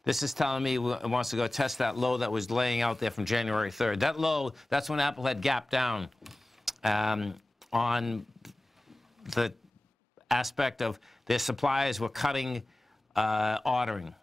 this is telling me it wants to go test that low that was laying out there from January 3rd. That low, that's when Apple had gapped down um, on the aspect of their suppliers were cutting uh, ordering.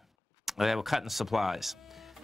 They were cutting supplies.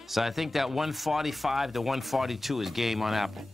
So I think that 145 to 142 is game on Apple.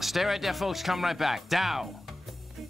Stay right there, folks. Come right back. Dow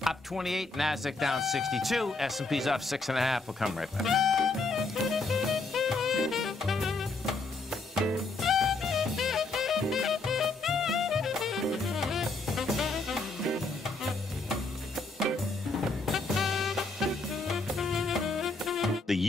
up 28, Nasdaq down 62, S&P's up six and a half. We'll come right back.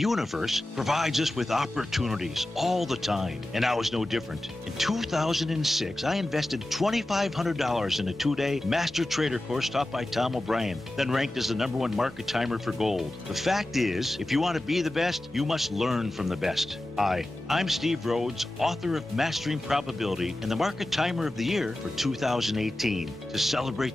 Universe provides us with opportunities all the time, and I was no different. In 2006, I invested $2,500 in a two day master trader course taught by Tom O'Brien, then ranked as the number one market timer for gold. The fact is, if you want to be the best, you must learn from the best. Hi, I'm Steve Rhodes, author of Mastering Probability and the Market Timer of the Year for 2018. To celebrate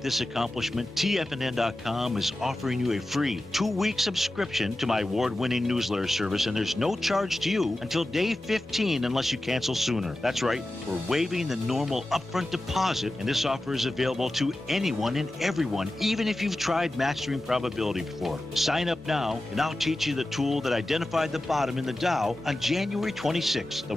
this accomplishment, TFNN.com is offering you a free two week subscription to my award winning newsletter service, and there's no charge to you until day 15 unless you cancel sooner. That's right, we're waiving the normal upfront deposit, and this offer is available to anyone and everyone, even if you've tried Mastering Probability before. Sign up now, and I'll teach you the tool that identified the bottom in the Dow on January 26th, the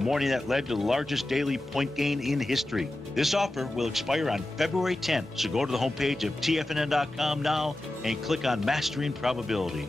morning that led to the largest daily point gain in history. This offer will expire on February 10th, so go to the homepage of TFNN.com now and click on Mastering Probability.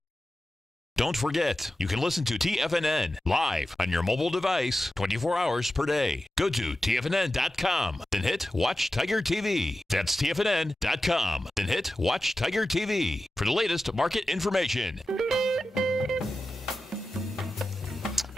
Don't forget, you can listen to TFNN live on your mobile device 24 hours per day. Go to TFNN.com, then hit Watch Tiger TV. That's TFNN.com, then hit Watch Tiger TV for the latest market information.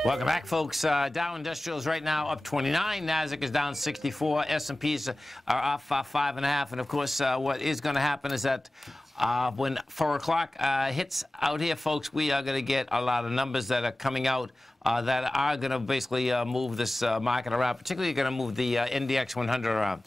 Welcome back, folks. Uh, Dow Industrials right now up 29. Nasdaq is down 64. S&Ps are off uh, five and a half. And of course, uh, what is going to happen is that uh, when four o'clock uh, hits out here, folks, we are going to get a lot of numbers that are coming out uh, that are going to basically uh, move this uh, market around. Particularly, going to move the uh, NDX 100 around.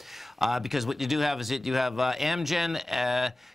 Because what you do have is that you have Amgen,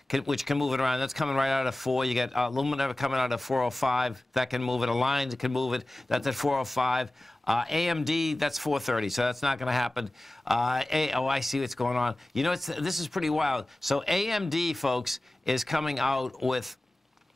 can, which can move it around. That's coming right out of four. You get uh, Aluminum coming out of 405. That can move it. Alliance can move it. That's at 405. Uh, AMD, that's 430, so that's not going to happen. Uh, oh, I see what's going on. You know, it's, this is pretty wild. So AMD, folks, is coming out with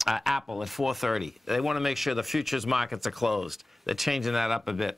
uh, Apple at 430. They want to make sure the futures markets are closed. They're changing that up a bit.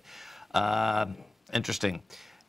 Uh, interesting.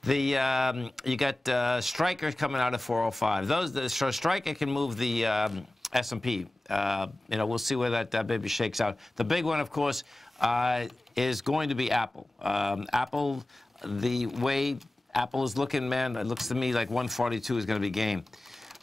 The um, you got uh, Stryker coming out at 405. Those the so Stryker can move the um, S&P. Uh, you know, we'll see where that, that baby shakes out. The big one, of course, uh, is going to be Apple. Um, Apple, the way Apple is looking, man, it looks to me like 142 is going to be game.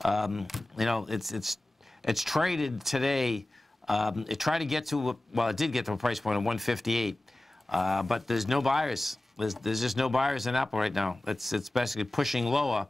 Um, you know, it's it's it's traded today. Um, it tried to get to well, it did get to a price point of 158, uh, but there's no buyers. There's, there's just no buyers in Apple right now. It's it's basically pushing lower,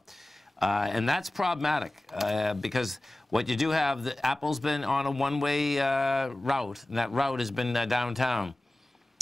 uh, and that's problematic uh, because what you do have, the, Apple's been on a one-way uh, route, and that route has been uh, downtown.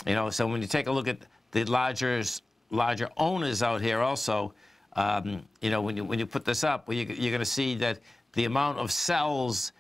You know, so when you take a look at the larger larger owners out here, also, um, you know, when you when you put this up, well, you, you're going to see that the amount of sells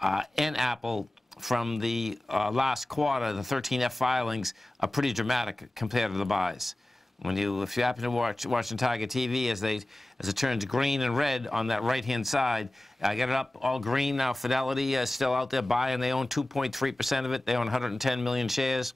uh, in Apple from the uh, last quarter, the 13F filings are pretty dramatic compared to the buys. When you, if you happen to watch watching Tiger TV as they as it turns green and red on that right-hand side, I get it up all green now. Fidelity is still out there buying. They own 2.3% of it. They own 110 million shares.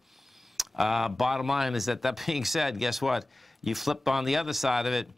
Uh, bottom line is that that being said, guess what? You flip on the other side of it,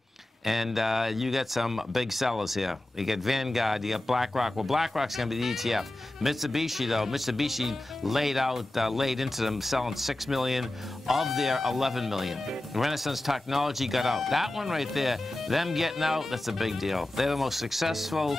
and uh, you got some big sellers here. You get Vanguard, you get BlackRock. Well, BlackRock's going to be the ETF. Mitsubishi, though, Mitsubishi laid out, uh, laid into them, selling six million of their 11 million. Renaissance Technology got out. That one right there, them getting out, that's a big deal. They're the most successful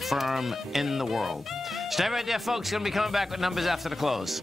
firm in the world. Stay right there, folks. Going to be coming back with numbers after the close.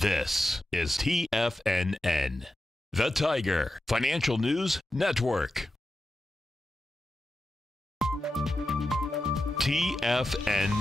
This is TFNN, the Tiger Financial News Network. TFNN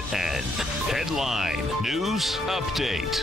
Headline News Update.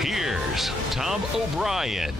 Here's Tom O'Brien.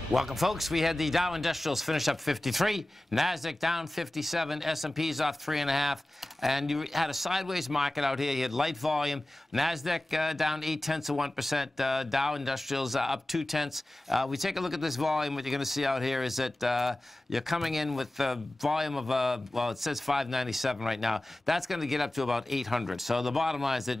Welcome, folks. We had the Dow Industrials finish up 53, Nasdaq down 57, S&P's off three and a half, and you had a sideways market out here. You had light volume. Nasdaq uh, down eight tenths of one percent. Uh, Dow Industrials uh, up two tenths. Uh, we take a look at this volume. What you're going to see out here is that uh, you're coming in with a volume of uh, well, it says 597 right now. That's going to get up to about 800. So the bottom line is that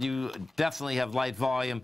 you definitely have light volume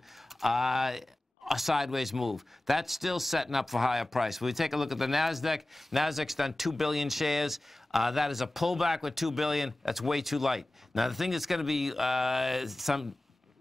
a sideways move. That's still setting up for higher price. When we take a look at the NASDAQ, NASDAQ's done 2 billion shares. Uh, that is a pullback with 2 billion. That's way too light. Now, the thing that's going to be uh, some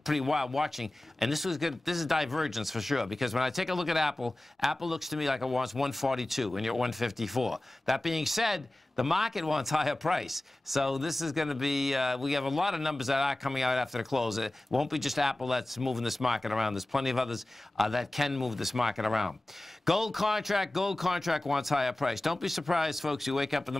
pretty wild watching. And this was good. This is divergence for sure because when I take a look at Apple, Apple looks to me like it wants 142 and you're at 154. That being said, the market wants higher price. So this is going to be, uh, we have a lot of numbers that are coming out after the close. It won't be just Apple that's moving this market around. There's plenty of others uh, that can move this market around. Gold contract, gold contract wants higher price. Don't be surprised, folks. You wake up in the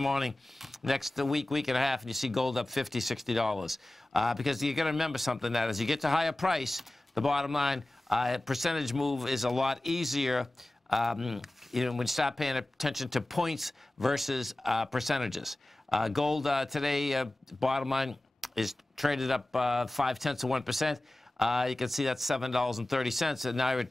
morning next week, week and a half, and you see gold up $50, $60. Uh, because you got to remember something that as you get to higher price, the bottom line, uh, percentage move is a lot easier um, you know, when you start paying attention to points versus uh, percentages. Uh, gold uh, today, uh, bottom line, is traded up uh, five tenths of one percent. Uh, you can see that's seven dollars and thirty cents, and now you're at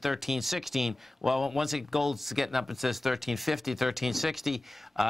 thirteen sixteen. Well, once it gold's getting up and says thirteen fifty, thirteen sixty,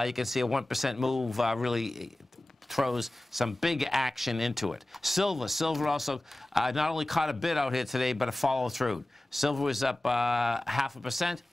you can see a one percent move really throws some big action into it. Silver, silver also not only caught a bid out here today, but a follow through. Silver was up half a percent.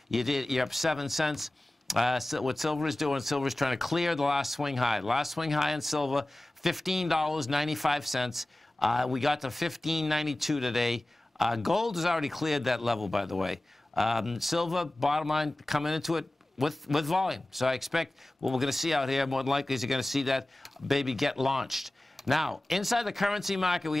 You did, you're up seven cents. Uh, so what silver is doing, silver is trying to clear the last swing high. Last swing high in silver, $15.95. Uh, we got to 15.92 today. Uh, gold has already cleared that level, by the way. Um, silver, bottom line, coming into it with, with volume. So I expect what we're going to see out here, more than likely, is you're going to see that baby get launched. Now, inside the currency market, we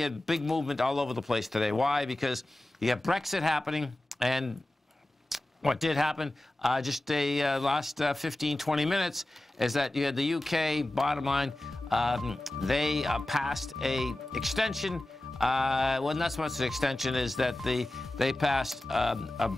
had big movement all over the place today. Why? Because you have Brexit happening, and what did happen uh, just the uh, last uh, 15, 20 minutes is that you had the UK, bottom line, um, they uh, passed a extension. Uh, well, not so much an extension is that the, they passed um, a,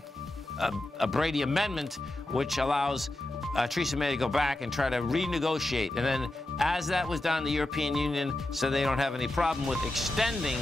a, a, Brady amendment, which allows uh, Theresa May to go back and try to renegotiate. And then as that was done, the European Union said they don't have any problem with extending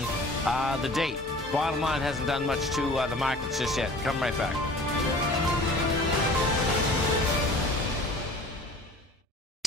the date. Bottom line hasn't done much to the markets just yet. Come right back.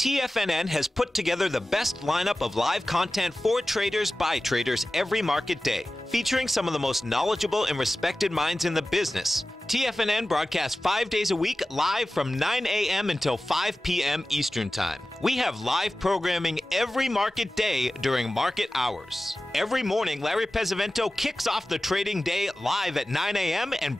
TFNN has put together the best lineup of live content for traders by traders every market day, featuring some of the most knowledgeable and respected minds in the business. TFNN broadcasts five days a week live from 9 a.m. until 5 p.m. Eastern Time. We have live programming every market day during market hours. Every morning, Larry Pesavento kicks off the trading day live at 9 a.m. and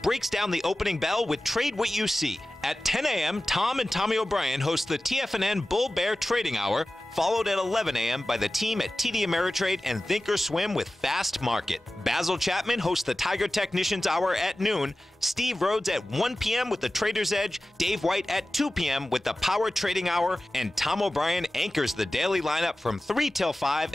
breaks down the opening bell with Trade What You See. At 10 a.m., Tom and Tommy O'Brien host the TFNN Bull Bear Trading Hour, followed at 11 a.m. by the team at TD Ameritrade and Thinkorswim with Fast Market. Basil Chapman hosts the Tiger Technicians Hour at noon, Steve Rhodes at 1 p.m. with the Trader's Edge, Dave White at 2 p.m. with the Power Trading Hour, and Tom O'Brien anchors the daily lineup from 3 till 5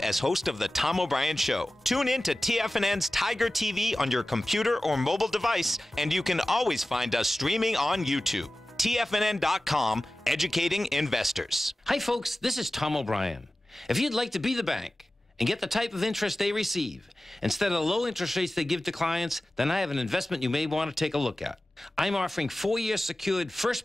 as host of the Tom O'Brien Show. Tune in to TFNN's Tiger TV on your computer or mobile device, and you can always find us streaming on YouTube. TFNN.com, educating investors. Hi, folks. This is Tom O'Brien. If you'd like to be the bank and get the type of interest they receive instead of the low interest rates they give to clients, then I have an investment you may want to take a look at. I'm offering four year secured first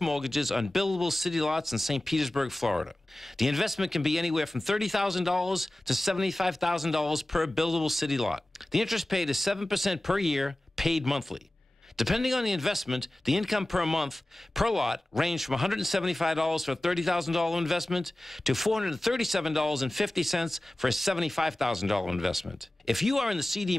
mortgages on buildable city lots in St. Petersburg, Florida. The investment can be anywhere from $30,000 to $75,000 per buildable city lot. The interest paid is 7% per year, paid monthly. Depending on the investment, the income per month per lot ranged from $175 for a $30,000 investment to $437.50 for a $75,000 investment. If you are in the CD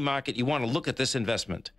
market, you want to look at this investment.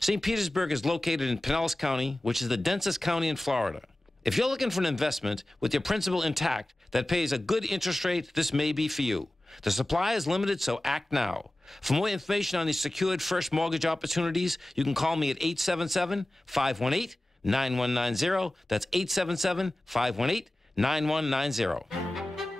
St. Petersburg is located in Pinellas County, which is the densest county in Florida. If you're looking for an investment with your principal intact that pays a good interest rate, this may be for you. The supply is limited, so act now. For more information on these secured first mortgage opportunities, you can call me at 877 518 9190. That's 877 518 9190.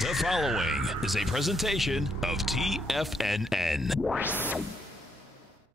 The following is a presentation of TFNN.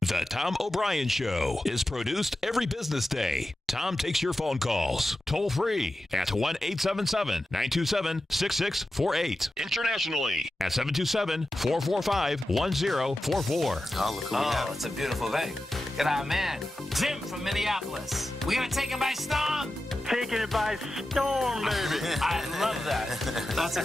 The Tom O'Brien Show is produced every business day. Tom takes your phone calls toll free at 1 877 927 6648. Internationally at 727 445 1044. Oh, look who we have. it's a beautiful day. Get our man, Jim from Minneapolis. We're going to take him by storm. Taking it by storm, baby. I love that. That's a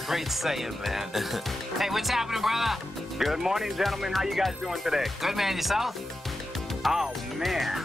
great saying, man. Hey, what's happening, brother? Good morning, gentlemen. How you guys doing today? Good, man. Yourself? Oh, man.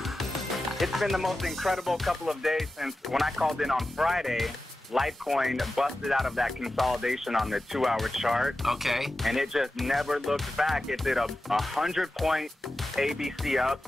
It's been the most incredible couple of days since when I called in on Friday. Litecoin busted out of that consolidation on the two-hour chart. Okay. And it just never looked back. It did a 100-point ABC up,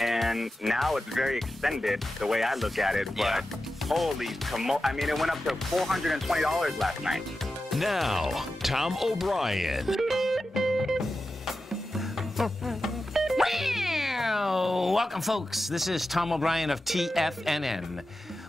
and now it's very extended the way I look at it. But Yeah. holy commo- I mean, it went up to $420 last night. Now, Tom O'Brien. Welcome, folks. This is Tom O'Brien of TFNN.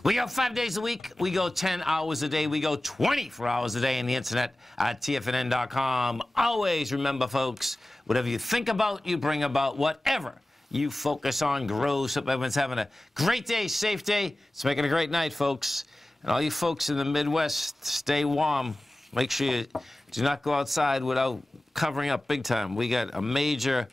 We go five days a week. We go 10 hours a day. We go 24 hours a day on the internet at TFNN.com. Always remember, folks, whatever you think about, you bring about. Whatever you focus on grows. Hope everyone's having a great day, safe day. It's making a great night, folks. And all you folks in the Midwest, stay warm. Make sure you do not go outside without covering up big time. We got a major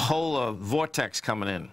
polar vortex coming in.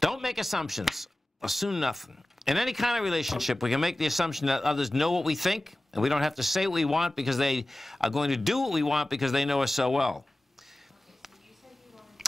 Don't make assumptions. Assume nothing. In any kind of relationship, we can make the assumption that others know what we think, and we don't have to say what we want because they are going to do what we want because they know us so well.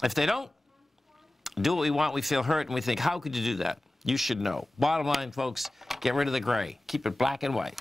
If they don't do what we want, we feel hurt and we think, how could you do that? You should know. Bottom line, folks, get rid of the gray. Keep it black and white.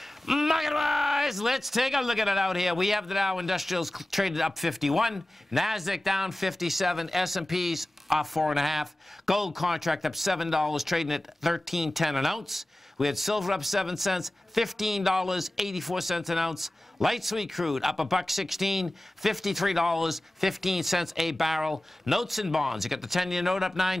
Market-wise, let's take a look at it out here. We have the Dow Industrials traded up 51, Nasdaq down 57, S&Ps off four and a half, gold contract up seven dollars, trading at 13.10 an ounce. We had silver up seven cents, $15.84 an ounce. Light sweet crude up a buck 16, $53.15 a barrel. Notes and bonds. You got the 10-year note up nine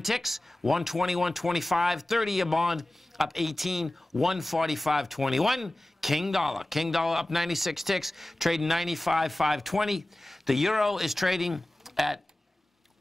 ticks, 120, 125, 30-year bond up 18, 145.21. King dollar. King dollar up 96 ticks, trading 95, 520. The euro is trading at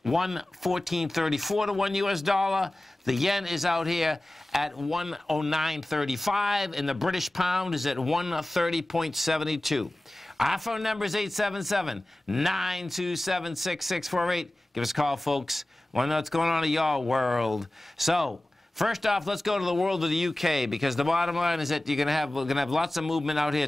114.34 to one U.S. dollar. The yen is out here at 109.35, and the British pound is at 130.72. Our phone number is 877-927-6648. Give us a call, folks. Want to know what's going on in your world. So, first off, let's go to the world of the UK, because the bottom line is that you're going to have, we're going to have lots of movement out here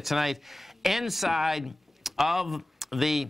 tonight inside of the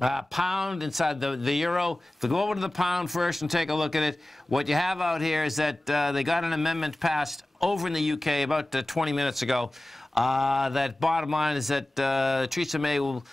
uh, pound inside the, the euro. If we go over to the pound first and take a look at it, what you have out here is that uh, they got an amendment passed over in the UK about uh, 20 minutes ago. Uh, that bottom line is that uh, Theresa May will,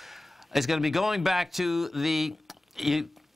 is going to be going back to the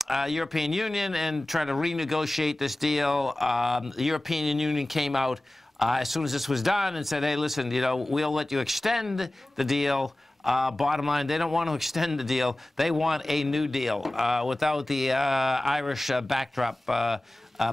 uh, European Union and try to renegotiate this deal. Um, the European Union came out uh, as soon as this was done and said, hey, listen, you know, we'll let you extend the deal. Uh, bottom line, they don't want to extend the deal. They want a new deal uh, without the uh, Irish uh, backdrop,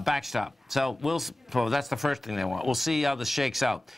backstop. So we'll, well, that's the first thing they want. We'll see how this shakes out.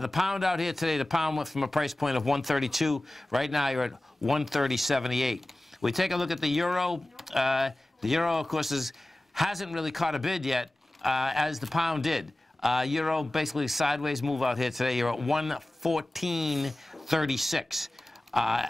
The pound out here today, the pound went from a price point of 132. Right now, you're at 130.78. We take a look at the euro. Uh, the euro, of course, is, hasn't really caught a bid yet, uh, as the pound did. Uh, euro basically sideways move out here today. You're at 114.36. Uh,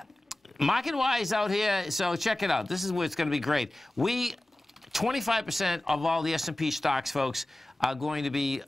Market-wise out here, so check it out. This is where it's going to be great. We, 25% of all the S&P stocks, folks, are going to be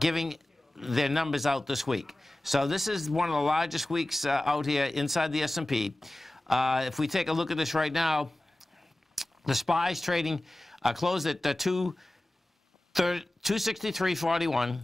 giving their numbers out this week. So this is one of the largest weeks uh, out here inside the S&P. Uh, if we take a look at this right now, the SPY's trading uh, closed at uh, 2, 263.41.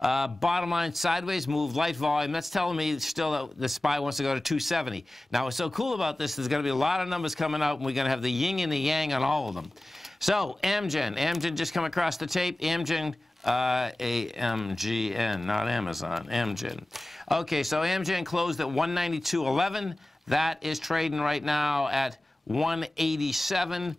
Uh, bottom line, sideways move, light volume. That's telling me still that the SPY wants to go to 270. Now, what's so cool about this, there's going to be a lot of numbers coming out, and we're going to have the yin and the yang on all of them. So, Amgen. Amgen just come across the tape. Amgen Uh, AMGN, not Amazon, Amgen. Okay, so Amgen closed at 192.11. That is trading right now at 187.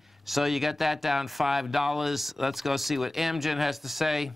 So you got that down $5. Let's go see what Amgen has to say.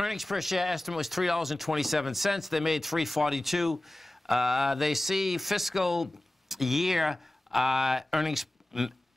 Earnings per share estimate was $3.27. They made 342. Uh, they see fiscal year uh, earnings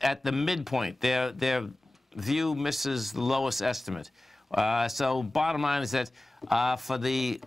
at the midpoint. Their, their view misses the lowest estimate. Uh, so bottom line is that uh, for the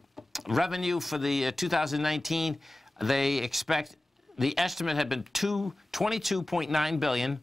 revenue for the uh, 2019, they expect the estimate had been two, 22.9 billion.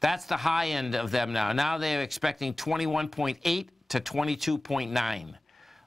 That's the high end of them now. Now they're expecting 21.8 to 22.9.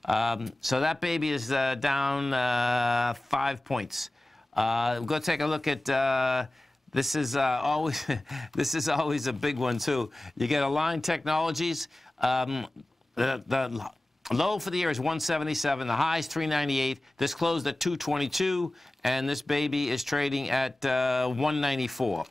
Um, so that baby is uh, down uh, five points. Uh, go take a look at. Uh, this is uh, always this is always a big one too. You get Align Technologies. Um, the, the low for the year is 177. The high is 398. This closed at 222, and this baby is trading at uh, 194.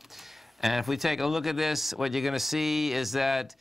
And if we take a look at this, what you're going to see is that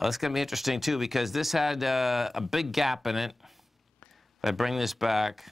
well, it's going to be interesting too because this had uh, a big gap in it. If I bring this back,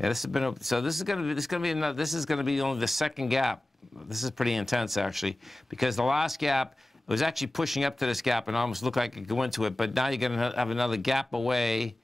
yeah, this has been so. This is going to be this is going to be another, this is going to be only the second gap. This is pretty intense actually because the last gap was actually pushing up to this gap and almost looked like it could go into it. But now you're going to have another gap away.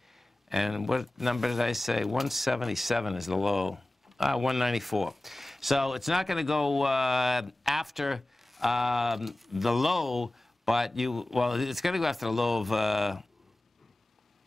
And what number did I say? 177 is the low. Uh, 194. So it's not going to go uh, after um, the low, but you, well, it's going to go after the low of, uh,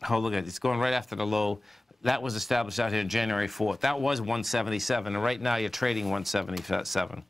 oh, look at it. It's going right after the low. That was established out here January 4th. That was 177, and right now you're trading 177.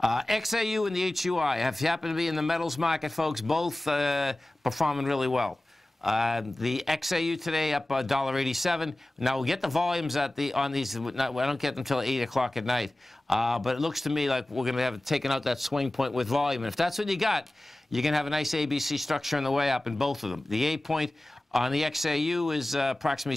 Uh, XAU and the HUI, if you happen to be in the metals market, folks, both uh, performing really well. Uh, the XAU today up $1.87. Now we'll get the volumes at the on these. Not, I don't get them until 8 o'clock at night. Uh, but it looks to me like we're going to have taken out that swing point with volume. And if that's what you got, you're going to have a nice ABC structure on the way up in both of them. The A point on the XAU is uh, approximately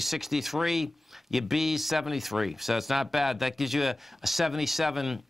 63. Your B is 73. So it's not bad. That gives you a, a 77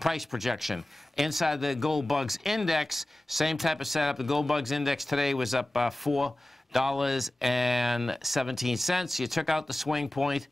price projection. Inside the Gold Bugs Index, same type of setup. The Gold Bugs Index today was up uh, four dollars and 17 cents. You took out the swing point.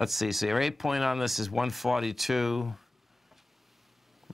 Let's see. So your eight point on this is 142.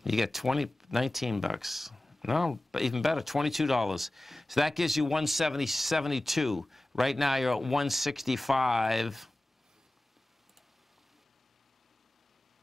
You get 20, 19 bucks. No, but even better, $22. So that gives you 170, 72. Right now you're at 165.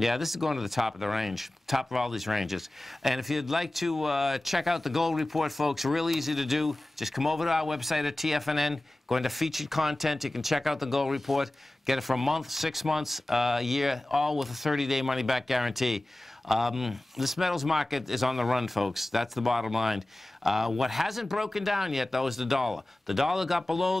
Yeah, this is going to the top of the range, top of all these ranges. And if you'd like to uh, check out the gold report, folks, real easy to do. Just come over to our website at TFNN, go into featured content. You can check out the gold report, get it for a month, six months, uh, a year, all with a 30-day money-back guarantee. Um, this metals market is on the run, folks. That's the bottom line. Uh, what hasn't broken down yet, though, is the dollar. The dollar got below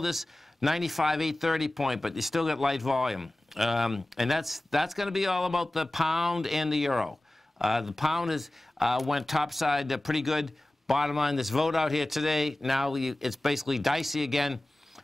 this 95, 830 point, but you still got light volume. Um, and that's that's going to be all about the pound and the euro. Uh, the pound is uh, went topside uh, pretty good. Bottom line, this vote out here today, now it's basically dicey again.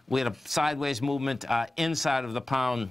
We had a sideways movement uh, inside of the pound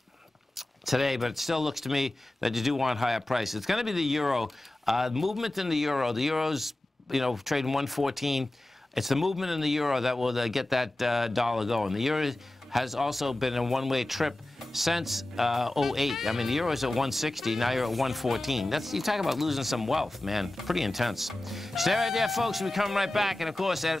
today, but it still looks to me that you do want higher price. It's going to be the euro. Uh, movement in the euro. The euro's, you know, trading 114. It's the movement in the euro that will get that dollar going. The euro has also been a one-way trip since uh, 08. I mean, the euro is at 160. Now you're at 114. That's you talk about losing some wealth, man. Pretty intense. Stay right there, folks. We come right back, and of course at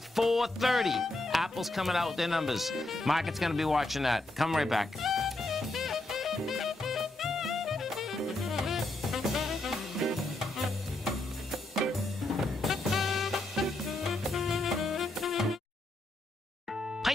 4:30, Apple's coming out with their numbers. Market's going to be watching that. Come right back.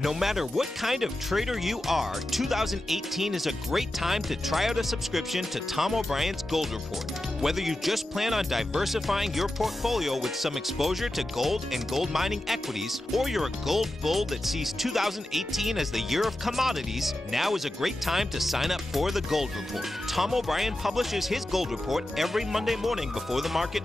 No matter what kind of trader you are, 2018 is a great time to try out a subscription to Tom O'Brien's Gold Report. Whether you just plan on diversifying your portfolio with some exposure to gold and gold mining equities, or you're a gold bull that sees 2018 as the year of commodities, now is a great time to sign up for the Gold Report. Tom O'Brien publishes his Gold Report every Monday morning before the market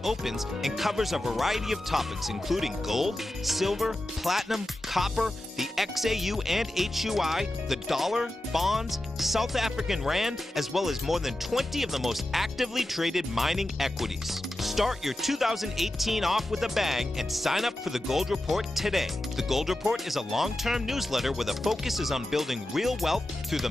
opens and covers a variety of topics including gold, silver, platinum, copper, the XAU and HUI, the dollar, bonds, South African Rand, as well as more than 20 of the most actively traded mining equities. Start your 2018 off with a bang and sign up for the Gold Report today. The Gold Report is a long term newsletter where the focus is on building real wealth through the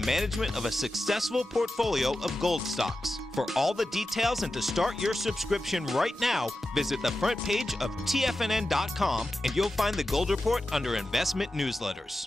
management of a successful portfolio of gold stocks. For all the details and to start your subscription right now, visit the front page of TFNN.com and you'll find the Gold Report under Investment Newsletters.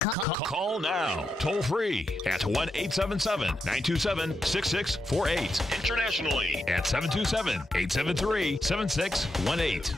Call, now, toll free at 1 877 927 6648. Internationally at 727 873 7618.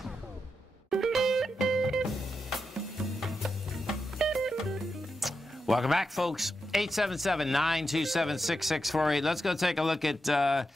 Welcome back, folks. 877-927-6648. Let's go take a look at uh,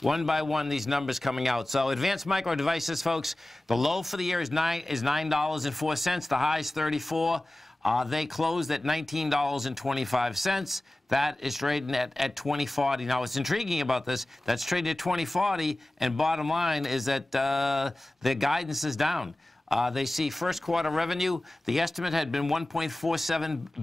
one by one these numbers coming out. So advanced micro devices, folks, the low for the year is nine is nine dollars and four cents. The high is 34. Uh, they closed at $19.25. That is trading at, at 2040. Now, what's intriguing about this, that's trading at 2040, and bottom line is that uh, the guidance is down. Uh, they see first quarter revenue. The estimate had been 1.47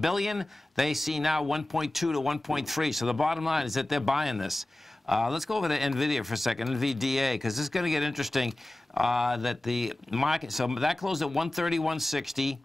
billion. They see now 1.2 to 1.3. So the bottom line is that they're buying this. Uh, let's go over to NVIDIA for a second, NVDA, because is going to get interesting. Uh, that the market, so that closed at 131.60.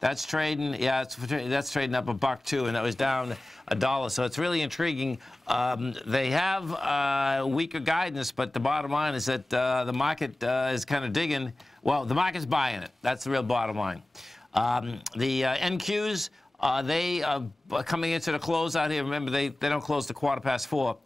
That's trading, yeah, that's trading up a buck too, and that was down a dollar. So it's really intriguing. Um, they have uh, weaker guidance, but the bottom line is that uh, the market uh, is kind of digging. Well, the market's buying it. That's the real bottom line. Um, the uh, NQs, uh, they are coming into the close out here. Remember, they, they don't close the quarter past four.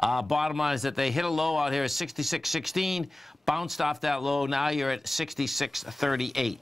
Uh, bottom line is that they hit a low out here at 66.16, bounced off that low. Now you're at 66.38.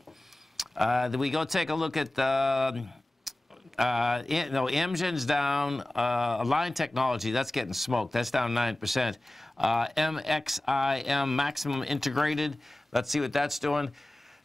Uh, we go take a look at the, uh, no, Amgen's down. Uh, Align Technology, that's getting smoked. That's down 9%. Uh, MXIM, Maximum Integrated, let's see what that's doing.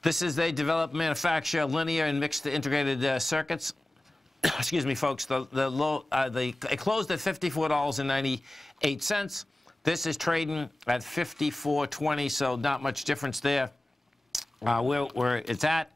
This is they develop, manufacture linear and mixed integrated uh, circuits. Excuse me, folks. The the low uh, the it closed at fifty-four dollars and ninety-eight cents. This is trading at fifty-four twenty, so not much difference there. Uh, where where it's at.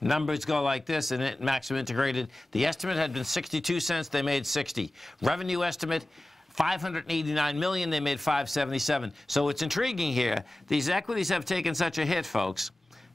Numbers go like this, and it maximum integrated. The estimate had been 62 cents. They made 60. Revenue estimate, 589 million. They made 577. So it's intriguing here. These equities have taken such a hit, folks,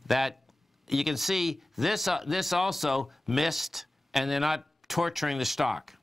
that you can see this. Uh, this also missed, and they're not torturing the stock.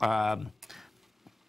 Um,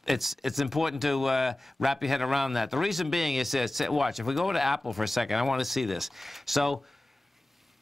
it's it's important to uh, wrap your head around that. The reason being is this. Watch. If we go to Apple for a second, I want to see this. So.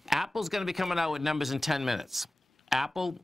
Apple's going to be coming out with numbers in 10 minutes. Apple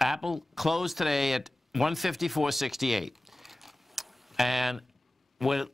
Apple closed today at 154.68. And what,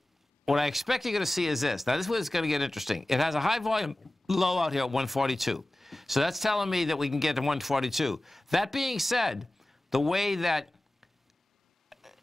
what I expect you're going to see is this. Now, this is where it's going to get interesting. It has a high volume low out here at 142. So that's telling me that we can get to 142. That being said, the way that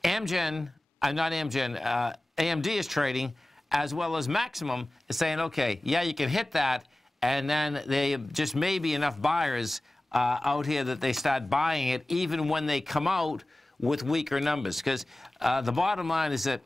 Amgen, uh, not Amgen, uh, AMD is trading, as well as Maximum, is saying, okay, yeah, you can hit that, and then they just may be enough buyers uh, out here that they start buying it, even when they come out with weaker numbers. Because uh, the bottom line is that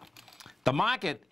the market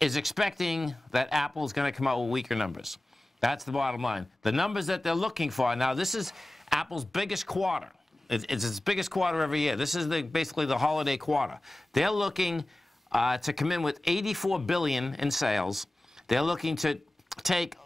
is expecting that Apple is going to come out with weaker numbers. That's the bottom line. The numbers that they're looking for. Now, this is Apple's biggest quarter. It's, it's biggest quarter every year. This is the, basically the holiday quarter. They're looking uh, to come in with 84 billion in sales. They're looking to take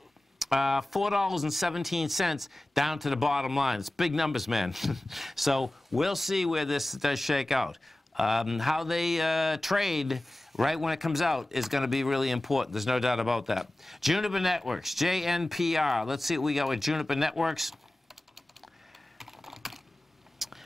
uh, $4.17 down to the bottom line. It's big numbers, man. so we'll see where this does shake out. Um, how they uh, trade right when it comes out is going to be really important. There's no doubt about that. Juniper Networks, JNPR. Let's see what we got with Juniper Networks.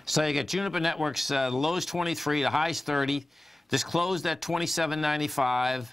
So you got Juniper Networks, uh, the low's 23, the high's 30. This closed at 27.95.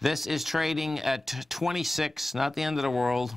This is trading at 26, not the end of the world.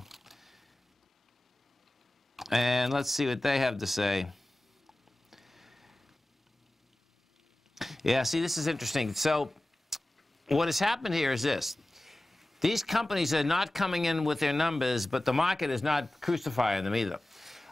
And let's see what they have to say. Yeah, see, this is interesting. So what has happened here is this. These companies are not coming in with their numbers, but the market is not crucifying them either.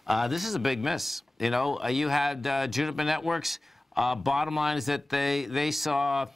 Uh, this is a big miss. You know, uh, you had uh, Juniper Networks. Uh, bottom line is that they, they saw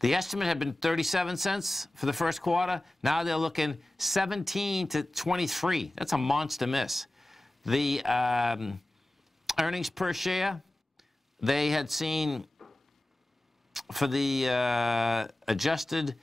the estimate had been 37 cents for the first quarter. Now they're looking 17 to 23. That's a monster miss. The um, earnings per share, they had seen for the uh, adjusted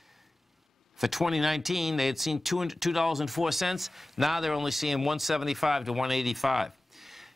for 2019, they had seen $2.04. Now they're only seeing 175 to 185.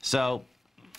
So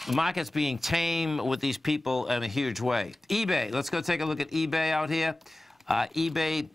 the market's being tame with these people in a huge way. eBay, let's go take a look at eBay out here. Uh, eBay,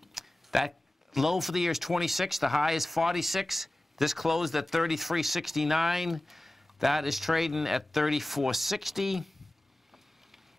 that low for the year is 26, the high is 46. This closed at 33.69. That is trading at 34.60.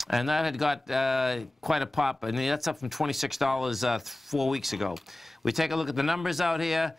And that had got uh, quite a pop. Mean, that's up from $26 uh, four weeks ago. We take a look at the numbers out here.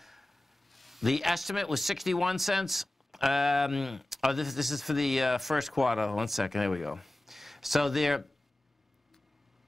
The estimate was 61 cents. Um, oh, this, this, is for the uh, first quarter. One second. There we go. So their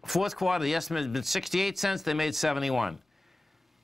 fourth quarter, the estimate had been 68 cents. They made 71.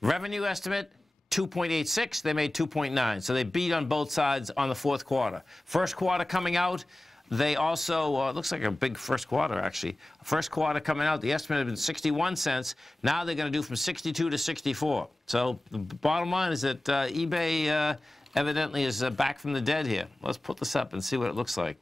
Revenue estimate, 2.86. They made 2.9. So they beat on both sides on the fourth quarter. First quarter coming out, they also, uh, looks like a big first quarter, actually. First quarter coming out, the estimate had been 61 cents. Now they're going to do from 62 to 64. So the bottom line is that uh, eBay uh, evidently is uh, back from the dead here. Let's put this up and see what it looks like.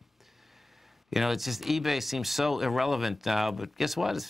You know, it's just eBay seems so irrelevant now, but guess what?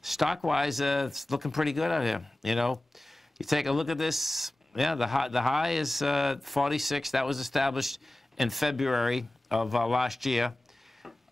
Stock-wise, uh, it's looking pretty good out here. You know, you take a look at this. Yeah, the high, the high is uh, 46. That was established in February of uh, last year.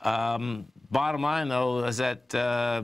Um, bottom line, though, is that, uh,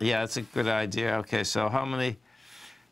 yeah, that's a good idea. Okay, so how many,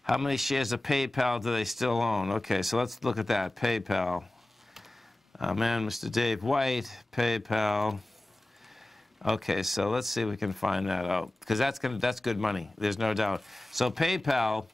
how many shares of PayPal do they still own? Okay, so let's look at that. PayPal. Uh, man, Mr. Dave White, PayPal. Okay, so let's see if we can find that out because that's gonna that's good money. There's no doubt. So PayPal,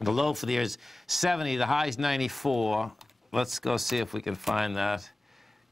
the low for the year is 70, the high is 94. Let's go see if we can find that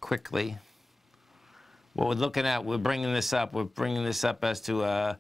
quickly. What we're looking at, we're bringing this up. We're bringing this up as to, uh,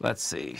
let's see.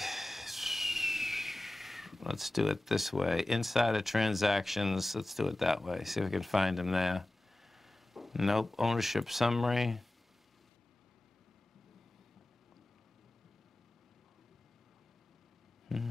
Let's do it this way. Insider transactions, let's do it that way. See if we can find them there. Nope, ownership summary. Hmm.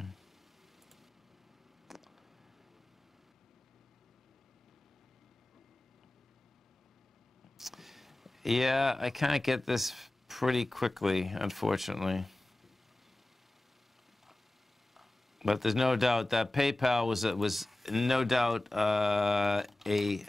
Yeah, I can't get this pretty quickly, unfortunately. But there's no doubt that PayPal was was no doubt uh, a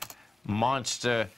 monster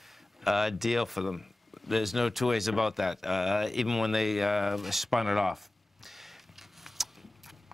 uh, deal for them. There's no two ways about that. Uh, even when they uh, spun it off.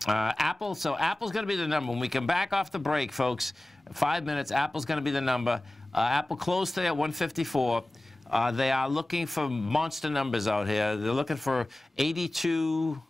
Uh, Apple. So Apple's going to be the number when we come back off the break, folks. Five minutes. Apple's going to be the number. Uh, Apple closed today at 154. Uh, they are looking for monster numbers out here. They're looking for 82,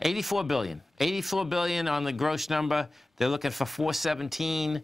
84 billion. 84 billion on the gross number. They're looking for 417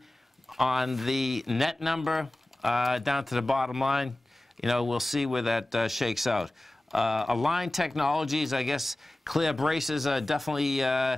on the net number uh, down to the bottom line. You know, we'll see where that uh, shakes out. Uh, Align Technologies, I guess clear braces are definitely uh,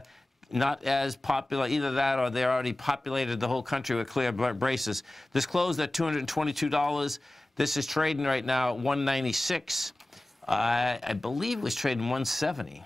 not as popular. Either that or they already populated the whole country with clear braces. This closed at $222. This is trading right now at 196. Uh, I believe it was trading 170.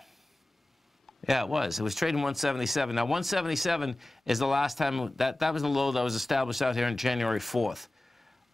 Yeah, it was. It was trading 177. Now, 177 is the last time that that was the low that was established out here on January 4th.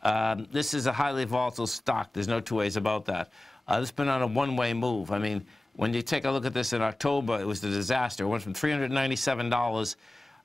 Um, this is a highly volatile stock. There's no two ways about that. Uh, this has been on a one-way move. I mean, when you take a look at this in October, it was a disaster. It went from $397.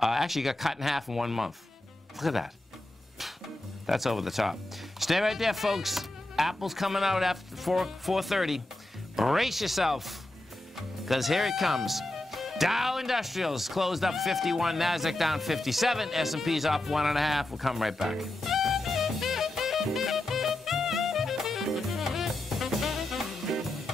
Uh, actually got cut in half in one month. Look at that. That's over the top. Stay right there, folks. Apple's coming out after 4, 4.30. Brace yourself, because here it comes. Dow Industrials closed up 51, NASDAQ down 57, S&P's up 1.5. We'll come right back.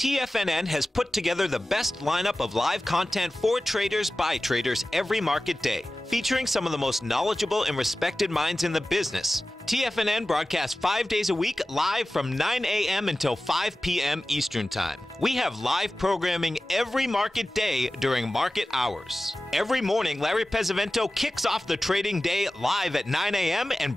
TFNN has put together the best lineup of live content for traders by traders every market day, featuring some of the most knowledgeable and respected minds in the business. TFNN broadcasts five days a week live from 9 a.m. until 5 p.m. Eastern Time. We have live programming every market day during market hours. Every morning, Larry Pesavento kicks off the trading day live at 9 a.m. and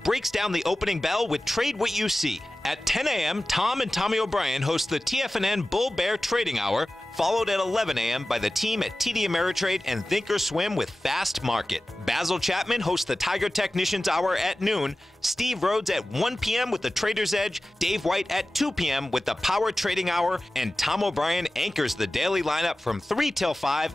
breaks down the opening bell with Trade What You See. At 10 a.m., Tom and Tommy O'Brien host the TFNN Bull Bear Trading Hour, followed at 11 a.m. by the team at TD Ameritrade and Thinkorswim with Fast Market. Basil Chapman hosts the Tiger Technicians Hour at noon, Steve Rhodes at 1 p.m. with the Trader's Edge, Dave White at 2 p.m. with the Power Trading Hour, and Tom O'Brien anchors the daily lineup from 3 till 5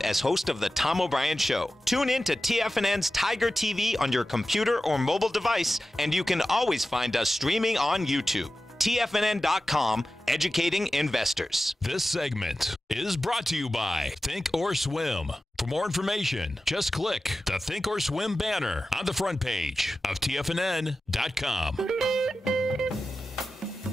as host of the Tom O'Brien Show. Tune in to TFNN's Tiger TV on your computer or mobile device, and you can always find us streaming on YouTube. TFNN.com, educating investors. This segment is brought to you by Think or Swim. For more information, just click the Think or Swim banner on the front page of TFNN.com.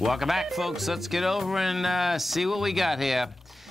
Welcome back, folks. Let's get over and uh, see what we got here.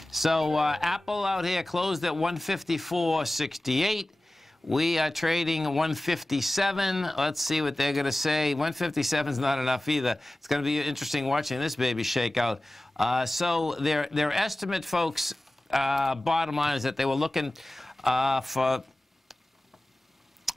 So uh, Apple out here closed at 154.68. We are trading 157. Let's see what they're going to say. 157 is not enough either. It's going to be interesting watching this baby shake out. Uh, so their their estimate, folks, uh, bottom line is that they were looking uh, for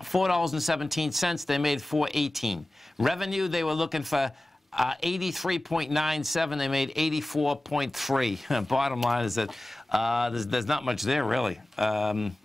$4.17. They made 418. Revenue, they were looking for uh, 83.97. They made 84.3. Bottom line is that uh, there's, there's, not much there, really. Um,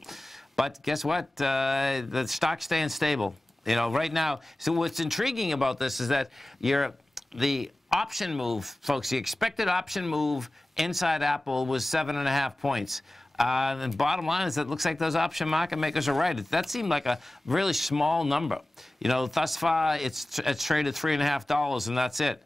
but guess what? Uh, the stock's staying stable. You know, right now. So what's intriguing about this is that you're the option move, folks. The expected option move inside Apple was seven and a half points. Uh, and bottom line is it looks like those option market makers are right. That seemed like a really small number. You know, thus far it's, it's traded three and a half dollars, and that's it.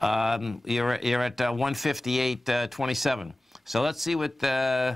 Um, you're, you're at uh, 158.27. Uh, so let's see what uh,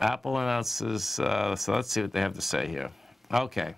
Apple announces. Uh, so let's see what they have to say here. Okay.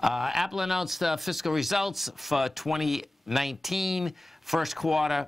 Uh, Apple announced fiscal results for 2019 first quarter.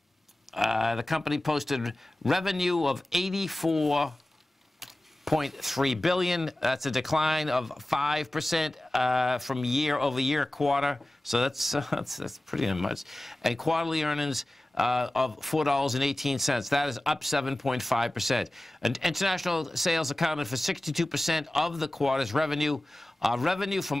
Uh, the company posted revenue of 84.3 billion. That's a decline of 5% uh, from year-over-year quarter. So that's, uh, that's, that's pretty much. And quarterly earnings uh, of $4.18. That is up 7.5%. And international sales accounted for 62% of the quarter's revenue. Uh, revenue from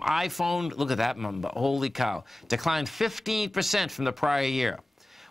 iPhone, look at that number, holy cow, declined 15% from the prior year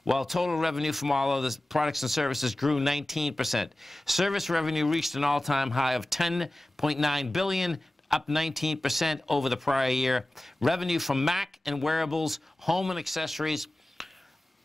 while total revenue from all other products and services grew 19%. Service revenue reached an all-time high of 10.9 billion, up 19% over the prior year. Revenue from Mac and wearables, home and accessories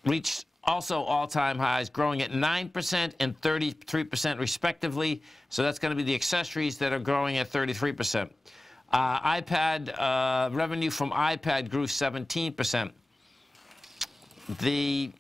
reached also all-time highs, growing at 9% and 33% respectively. So that's going to be the accessories that are growing at 33%. Uh, iPad uh, revenue from iPad grew 17%. The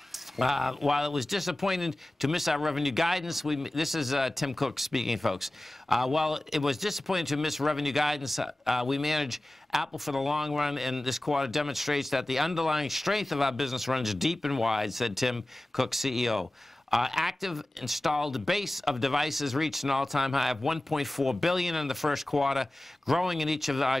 uh, while it was disappointing to miss our revenue guidance, we, this is uh, Tim Cook speaking, folks. Uh, while it was disappointing to miss revenue guidance, uh, we manage Apple for the long run, and this quarter demonstrates that the underlying strength of our business runs deep and wide, said Tim Cook, CEO. Uh, active installed base of devices reached an all-time high of 1.4 billion in the first quarter, growing in each of our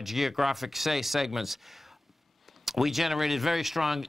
geographic say segments. We generated very strong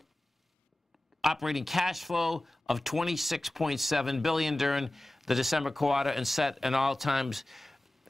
operating cash flow of 26.7 billion during the December quarter and set an all-time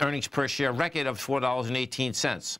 earnings per share record of $4.18.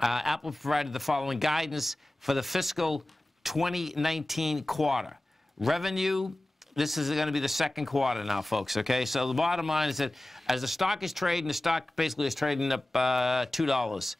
Uh, Apple provided the following guidance for the fiscal 2019 quarter. Revenue, this is going to be the second quarter now, folks, okay? So the bottom line is that as the stock is trading, the stock basically is trading up uh, $2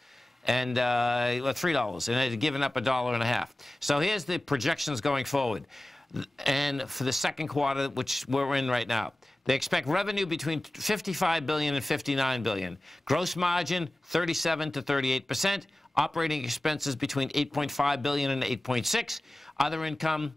and uh, three dollars, and they've given up a dollar and a half. So here's the projections going forward, and for the second quarter, which we're in right now. They expect revenue between 55 billion and 59 billion. Gross margin 37 to 38 percent. Operating expenses between 8.5 billion and 8.6. Other income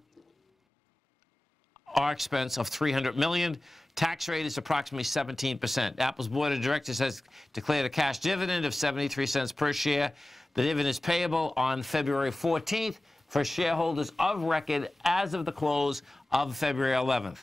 our expense of 300 million. Tax rate is approximately 17%. Apple's board of directors has declared a cash dividend of 73 cents per share. The dividend is payable on February 14th for shareholders of record as of the close of February 11th.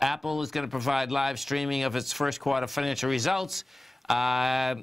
Apple is going to provide live streaming of its first quarter financial results. Uh,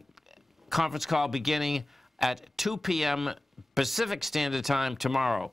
conference call beginning at 2 p.m. Pacific Standard Time tomorrow.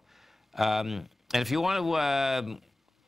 Um, and if you want to, uh,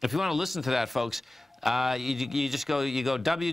if you want to listen to that, folks, uh, you, you, just go, you go www.apple.com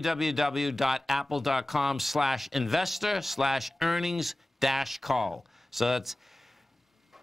slash investor slash earnings dash call. So that's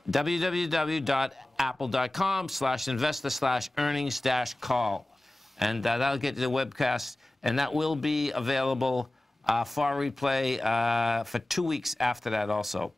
www.apple.com slash investor slash earnings dash call. And uh, that'll get you the webcast, and that will be available uh, for replay uh, for two weeks after that also.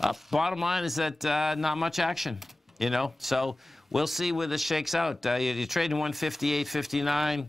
Uh, bottom line is that uh, not much action, you know, so we'll see where this shakes out. Uh, you're, trading 158.59.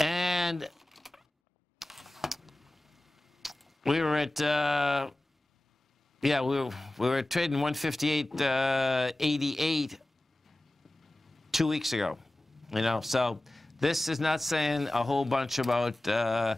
And we were at, uh, yeah, we were, we were trading 158.88 uh, two weeks ago, you know. So this is not saying a whole bunch about uh,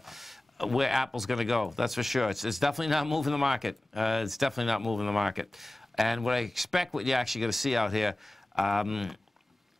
where Apple's going to go. That's for sure. It's, it's, definitely not moving the market. Uh, it's definitely not moving the market. And what I expect what you're actually going to see out here um,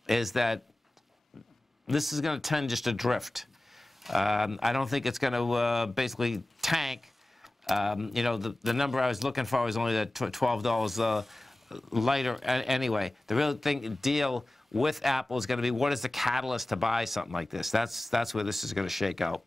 is that this is going to tend just to drift. Um, I don't think it's going to uh, basically tank. Um, you know, the, the number I was looking for was only that $12 uh, lighter anyway. The real thing deal with Apple is going to be what is the catalyst to buy something like this? That's that's where this is going to shake out.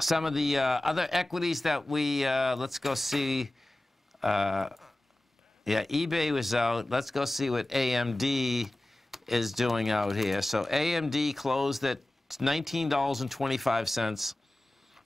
Some of the uh, other equities that we uh, let's go see. Uh, yeah, eBay was out. Let's go see what AMD is doing out here. So AMD closed at $19.25.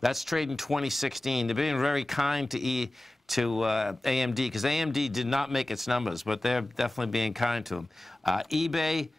That's trading 2016. They're being very kind to E to uh, AMD because AMD did not make its numbers, but they're definitely being kind to them. Uh, eBay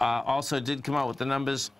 uh, also did come out with the numbers.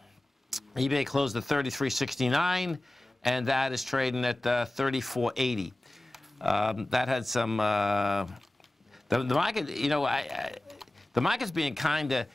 eBay closed at 33.69, and that is trading at uh, 34.80. Um, that had some. The, the, market, you know, I, I, the market's being kind to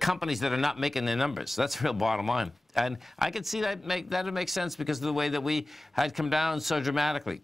companies that are not making their numbers. That's the real bottom line. And I could see that make that would make sense because of the way that we had come down so dramatically.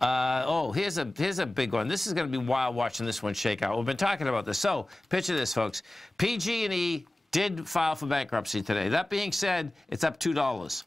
Uh, oh, here's a here's a big one. This is going to be wild watching this one shake out. We've been talking about this. So picture this, folks. PG&E did file for bankruptcy today. That being said, it's up two dollars.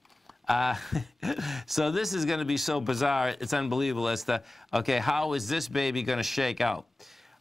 Uh, so this is going to be so bizarre. It's unbelievable as to okay, how is this baby going to shake out?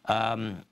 Um,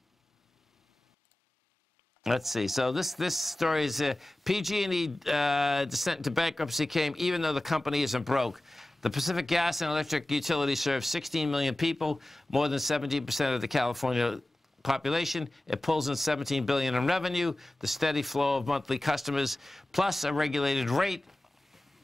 Let's see. So this this story is uh, PG&E uh, descent into bankruptcy came even though the company isn't broke. The Pacific Gas and Electric Utility serves 16 million people, more than 17% of the California population. It pulls in 17 billion in revenue, the steady flow of monthly customers, plus a regulated rate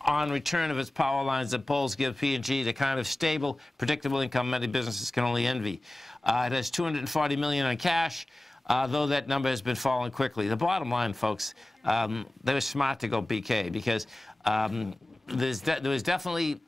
on return of its power lines that poles give P&G the kind of stable, predictable income many businesses can only envy. Uh, it has 240 million in cash, uh, though that number has been falling quickly. The bottom line, folks, um, they were smart to go BK because um, there was definitely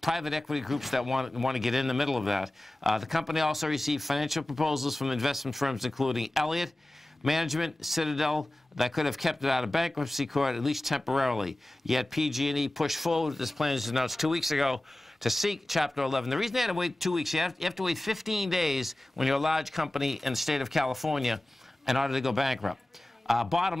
private equity groups that want, want to get in the middle of that. Uh, the company also received financial proposals from investment firms including Elliott Management, Citadel, that could have kept it out of bankruptcy court, at least temporarily. Yet PG&E pushed forward with this plan, as announced two weeks ago, to seek Chapter 11. The reason they had to wait two weeks, you have, you have to wait 15 days when you're a large company in the state of California in order to go bankrupt. Uh, bottom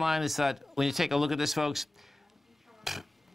line is that when you take a look at this, folks,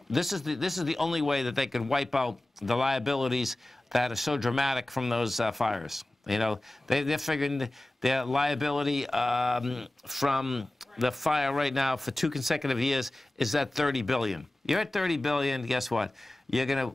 this is the, this is the only way that they could wipe out the liabilities that are so dramatic from those uh, fires. You know, they, they're figuring their liability um, from the fire right now for two consecutive years is at 30 billion. You're at 30 billion. Guess what? You're gonna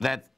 that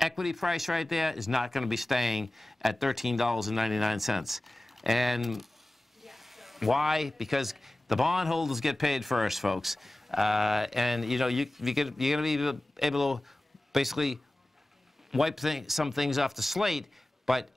equity price right there is not going to be staying at $13.99. And why? Because the bondholders get paid first, folks. Uh, and you know you, you you're going to be able to basically wipe some things off the slate, but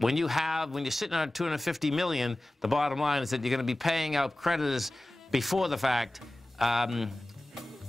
when you have when you're sitting on 250 million, the bottom line is that you're going to be paying out creditors before the fact, um,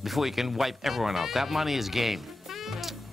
before you can wipe everyone out. That money is game.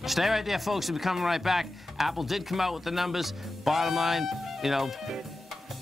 Stay right there, folks. We'll be coming right back. Apple did come out with the numbers. Bottom line, you know,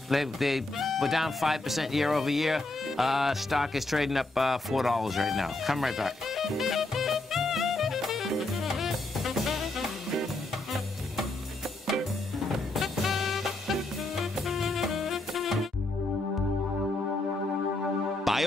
they, they were down 5% year over year. Uh, stock is trading up uh, $4 right now. Come right back.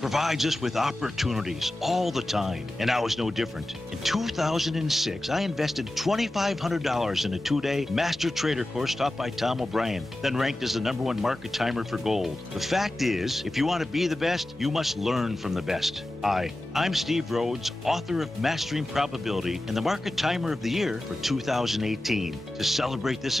provides us with opportunities all the time, and I was no different. In 2006, I invested $2,500 in a two day master trader course taught by Tom O'Brien, then ranked as the number one market timer for gold. The fact is, if you want to be the best, you must learn from the best. Hi, I'm Steve Rhodes, author of Mastering Probability and the Market Timer of the Year for 2018. To celebrate this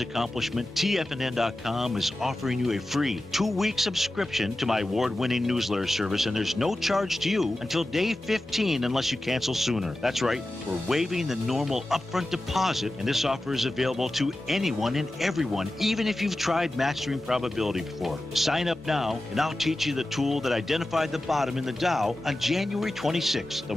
accomplishment, TFNN.com is offering you a free two week subscription to my award winning newsletter service, and there's no charge to you until day 15 unless you cancel sooner. That's right, we're waiving the normal upfront deposit, and this offer is available to anyone and everyone, even if you've tried Mastering Probability before. Sign up now, and I'll teach you the tool that identified the bottom in the Dow on January 26th, the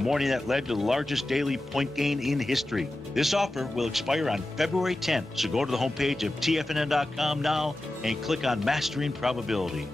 morning that led to the largest daily point gain in history. This offer will expire on February 10th, so go to the homepage of TFNN.com now and click on Mastering Probability.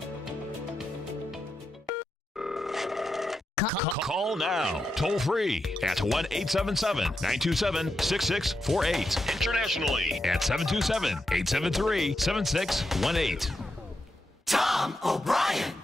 Call now, toll free at 1 877 927 6648. Internationally at 727 873 7618. Tom O'Brien.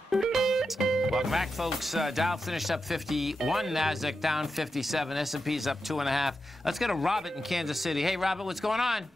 Welcome back, folks. Uh, Dow finished up 51, Nasdaq down 57, S&P's up two and a half. Let's go to Robert in Kansas City. Hey, Robert, what's going on?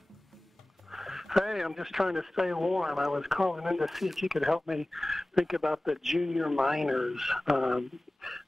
Hey, I'm just trying to stay warm. I was calling in to see if you could help me think about the junior miners, um,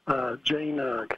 uh, JNUG.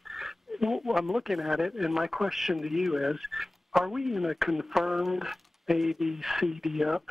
I'm looking at it, and my question to you is, are we in a confirmed A, B, C, D up?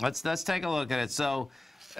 Let's let's take a look at it. So,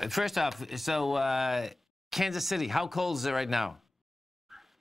uh, first off, so uh, Kansas City, how cold is it right now?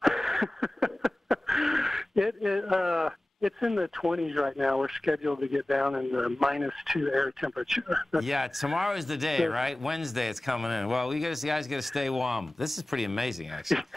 It, it uh, it's in the 20s right now. We're scheduled to get down in the minus two air temperature. yeah, tomorrow is the day, right? Wednesday it's coming in. Well, we guys, guys got to stay warm. This is pretty amazing, actually.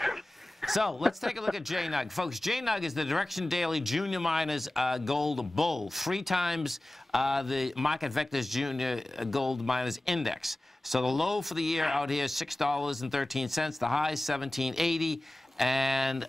so let's take a look at JNUG. Folks, JNUG is the Direxion Daily Junior Miners uh, Gold Bull, three times uh, the Market Vectors Junior uh, Gold Miners Index. So the low for the year out here is $6.13. The high is 17.80. And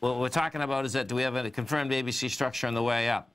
what we're talking about is that do we have a confirmed ABC structure on the way up?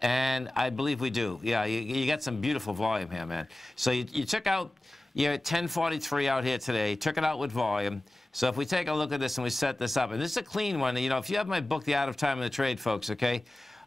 And I believe we do. Yeah, you, you got some beautiful volume here, man. So you, you took out your 1043 out here today, took it out with volume. So if we take a look at this and we set this up, and this is a clean one, you know, if you have my book, The Art of Timing the Trade, folks, okay,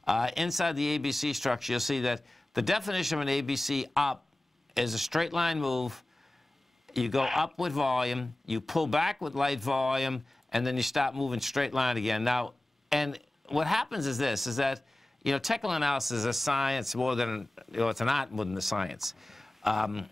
uh, inside the ABC structure, you'll see that the definition of an ABC up is a straight line move. You go up with volume, you pull back with light volume, and then you stop moving straight line again. Now, and what happens is this, is that, you know, technical analysis is a science more than, you know, it's an art more than a science. Um,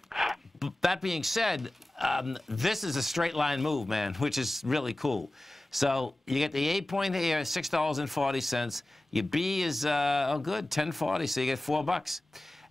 that being said, um, this is a straight line move, man, which is really cool. So you get the A point here, six dollars and forty cents. Your B is uh, oh good, ten forty. So you get four bucks,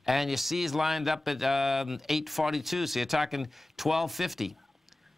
and your C is lined up at um, eight forty two. So you're talking twelve fifty.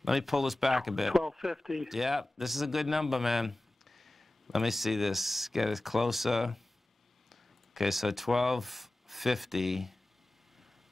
Let me pull this back a bit. 1250. Yeah, this is a good number, man. Let me see this. Get it closer. Okay, so 1250.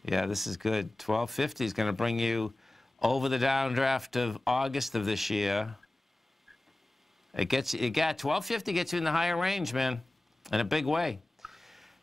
Yeah, this is good. 1250 is going to bring you over the downdraft of August of this year. It gets you, it got 1250 gets you in the higher range, man, in a big way.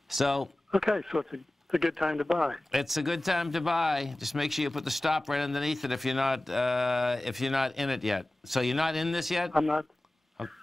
So Okay, so it's a, it's a good time to buy. it's a good time to buy. Just make sure you put the stop right underneath it if you're not uh, if you're not in it yet. So you're not in this yet? I'm not.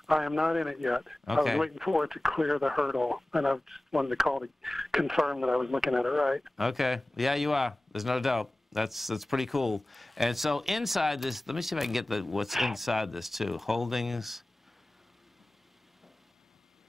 I am not in it yet. I was waiting for it to clear the hurdle, and I just wanted to call to confirm that I was looking at it right. Okay. Yeah, you are. There's no doubt. That's that's pretty cool. And so inside this, let me see if I can get the what's inside this too. Holdings.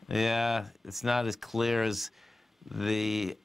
Yeah, it's not as clear as the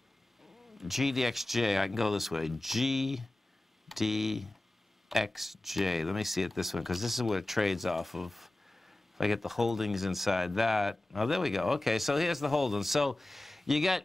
GDXJ. I can go this way. GDXJ. Let me see it this way because this is what it trades off of. If I get the holdings inside that. Oh, there we go. Okay, so here's the holdings. So you got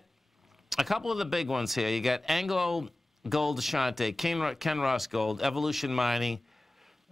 a couple of the big ones here. You got Anglo Gold Ashanti, Ken, Kinross Gold, Evolution Mining,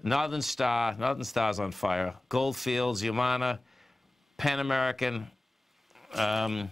Northern Star, Northern Star's on fire. Goldfields, Yamana, Pan American. Um,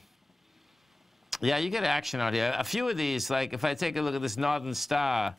yeah, you get action out here. A few of these, like if I take a look at this Northern Star,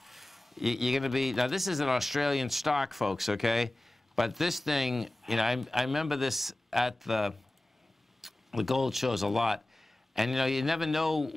you, you're going to be, now this is an Australian stock, folks, okay? But this thing, you know, I, I remember this at the, the gold shows a lot. And, you know, you never know,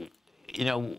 you know,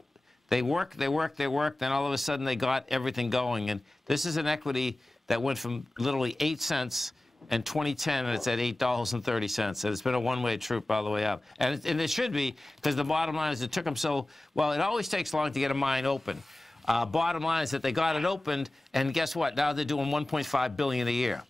they work, they work, they work, then all of a sudden they got everything going. And this is an equity that went from literally 8 cents in 2010, and it's at $8.30. And it's been a one-way troop all the way up. And it, and it should be, because the bottom line is it took them so, well, it always takes long to get a mine open. Uh, bottom line is that they got it opened, and guess what? Now they're doing 1.5 billion a year.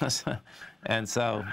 and so,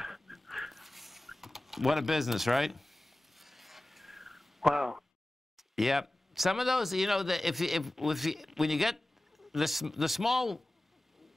what a business, right? Wow. Yep. Some of those, you know, the, if, if, if you, when you get the, the small,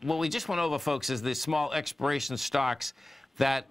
what we just went over, folks, is the small expiration stocks that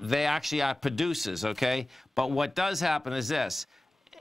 they actually are producers, okay? But what does happen is this,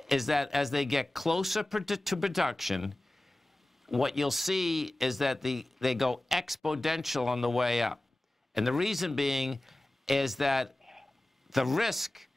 is that as they get closer to production, what you'll see is that the, they go exponential on the way up. And the reason being is that the risk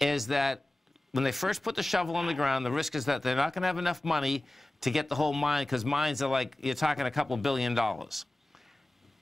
is that when they first put the shovel on the ground, the risk is that they're not going to have enough money to get the whole mine because mines are like, you're talking a couple billion dollars.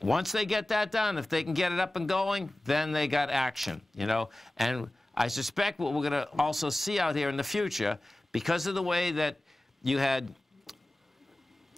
Once they get that done, if they can get it up and going, then they got action, you know. And I suspect what we're going to also see out here in the future, because of the way that you had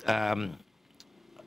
um,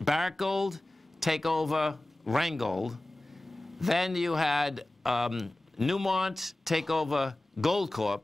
Barrick Gold take over Randgold, then you had um, Newmont take over Goldcorp,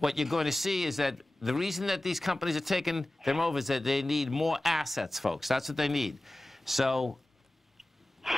what you're going to see is that the reason that these companies are taking them over is that they need more assets, folks. That's what they need. So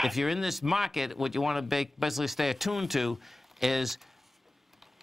if you're in this market, what you want to basically stay attuned to is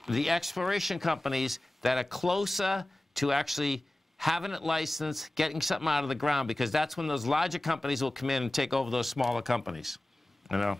the exploration companies that are closer to actually having it licensed, getting something out of the ground, because that's when those larger companies will come in and take over those smaller companies. You know?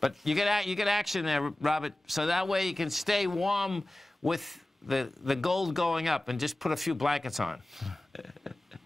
But you get, you get action there, Robert, so that way you can stay warm with the, the gold going up and just put a few blankets on.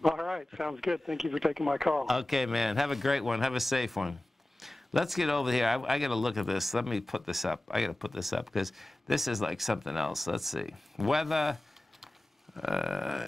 All right. Sounds good. Thank you for taking my call. Okay, man. Have a great one. Have a safe one. Let's get over here. I, I got to look at this. Let me put this up. I got to put this up because this is like something else. Let's see. Weather, uh,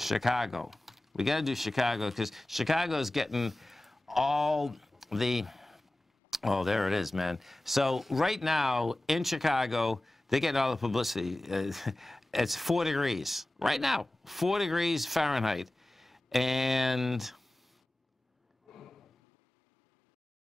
Chicago. We got to do Chicago because Chicago is getting all the, oh, there it is, man. So right now in Chicago, they're getting all the publicity. Uh, it's four degrees right now, four degrees Fahrenheit. And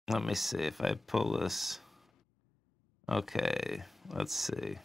let me see if I pull this. Okay, let's see.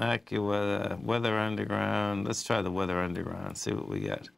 AccuWeather, Weather Underground. Let's try the Weather Underground, see what we get.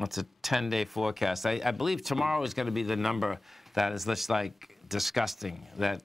It's a 10-day forecast. I, I, believe tomorrow is going to be the number that is just like disgusting. That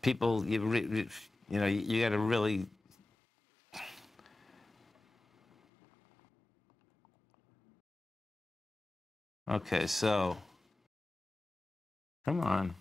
people, you, re, you know, you got to really. Okay, so come on.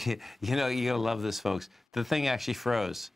you know, you're going to love this, folks. The thing actually froze.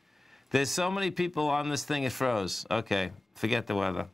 There's so many people on this thing, it froze. Okay, forget the weather.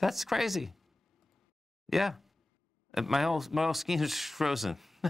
That's crazy. Yeah. Uh, my whole, my whole screen is frozen.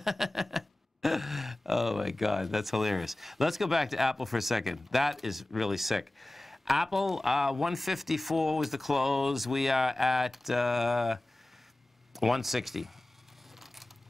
oh my God, that's hilarious. Let's go back to Apple for a second. That is really sick. Apple, uh, 154 was the close. We are at uh, 160.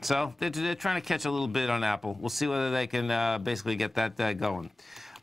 So they're, they're, trying to catch a little bit on Apple. We'll see whether they can uh, basically get that uh, going.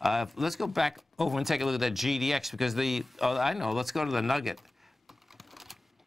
Uh, let's go back over and take a look at that GDX because the, oh, I know, let's go to the Nugget.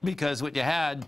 Because what you had,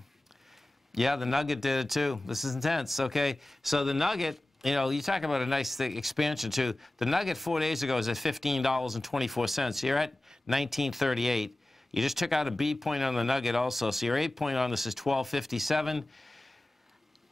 yeah, the Nugget did it too. This is intense, okay? So the Nugget, you know, you talk about a nice expansion too. The Nugget four days ago was at $15.24. You're at 1938. You just took out a B point on the Nugget also. So your A point on this is 1257.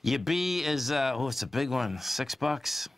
Your B is, uh, oh, it's a big one, six bucks.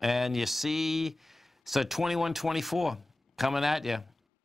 And you see, so 2124 coming at you.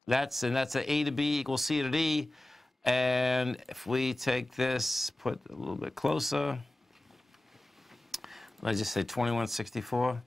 That's, and that's a A to B equals C to D. And if we take this, put a little bit closer, let's just say 2164.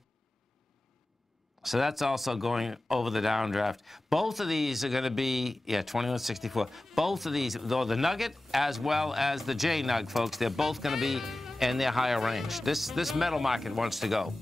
So that's also going over the downdraft. Both of these are going to be, yeah, 2164. Both of these, though the Nugget as well as the J Nug, folks, they're both going to be in their higher range. This, this metal market wants to go.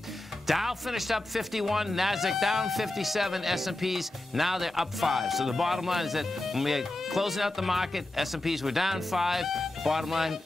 Dow finished up 51, Nasdaq down 57, S&Ps now they're up five. So the bottom line is that when we're closing out the market, S&Ps were down five. Bottom line,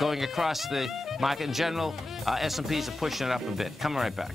going across the market in general, uh, S&Ps are pushing it up a bit. Coming right back.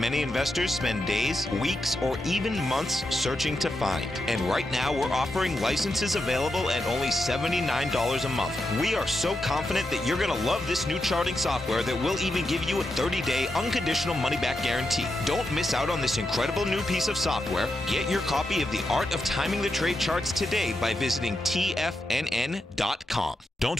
many investors spend days, weeks, or even months searching to find. And right now, we're offering licenses available at only $79 a month. We are so confident that you're going to love this new charting software that will even give you a 30-day unconditional money-back guarantee. Don't miss out on this incredible new piece of software. Get your copy of The Art of Timing the Trade Charts today by visiting tfnn.com. Don't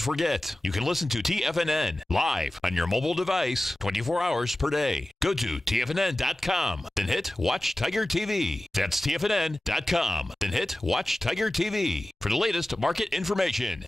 forget, you can listen to TFNN live on your mobile device 24 hours per day. Go to TFNN.com, then hit Watch Tiger TV. That's TFNN.com, then hit Watch Tiger TV for the latest market information.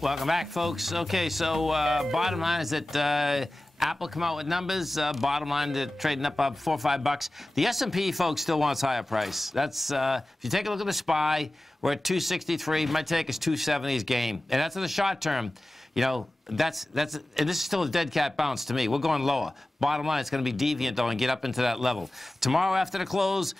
Welcome back, folks. Okay, so uh, bottom line is that uh, Apple come out with numbers. Uh, bottom line, they're trading up up four or five bucks. The S&P, folks, still wants higher price. That's uh, if you take a look at the SPY, we're at 263. My take is 270's game, and that's in the short term. You know, that's that's and this is still a dead cat bounce to me. We're going lower. Bottom line, it's going to be deviant though and get up into that level. Tomorrow after the close,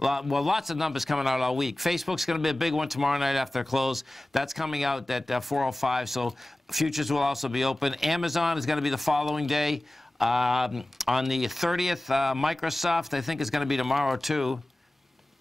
well, lots of numbers coming out all week. Facebook's going to be a big one tomorrow night after the close. That's coming out at uh, 4:05. So futures will also be open. Amazon is going to be the following day. Um, on the 30th, uh, Microsoft I think is going to be tomorrow too.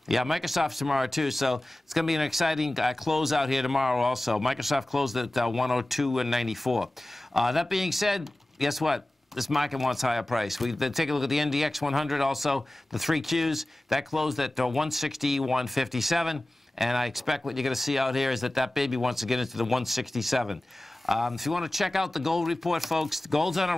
Yeah, Microsoft's tomorrow too, so it's going to be an exciting uh, close out here tomorrow also. Microsoft closed at uh, 102 and 94. Uh, that being said, guess what? This market wants higher price. We take a look at the NDX 100 also, the three Qs. That closed at uh, 160, 157. And I expect what you're going to see out here is that that baby wants to get into the 167. Um, if you want to check out the gold report, folks, gold's on a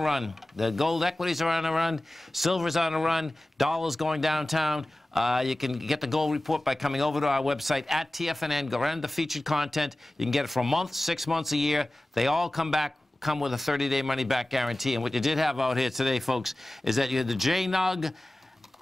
run. The gold equities are on a run. Silver's on a run. Dollar's going downtown. Uh, you can get the gold report by coming over to our website at TFNN. Go right into featured content. You can get it for a month, six months, a year. They all come back come with a 30-day money-back guarantee. And what you did have out here today, folks, is that you had the JNUG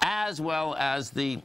as well as the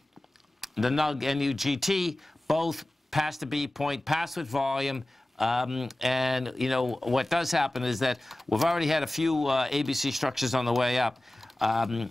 the NUG NUGT, both pass the B point, pass with volume. Um, and, you know, what does happen is that we've already had a few uh, ABC structures on the way up. Um,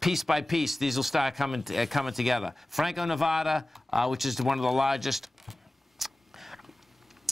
piece by piece, these will start coming, uh, coming together. Franco Nevada, uh, which is one of the largest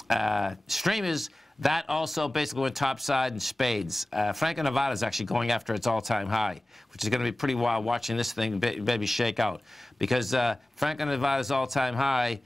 uh, streamers, that also basically went topside in spades. Uh, Franco Nevada is actually going after its all-time high, which is going to be pretty wild watching this thing maybe shake out. Because uh, Franco Nevada's all-time high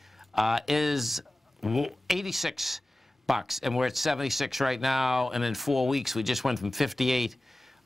is 86 bucks, and we're at 76 right now. And in four weeks, we just went from 58,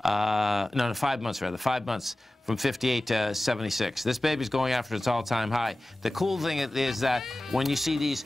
uh, no, no, five months rather, five months from 58 to 76. This baby's going after its all-time high. The cool thing is that when you see these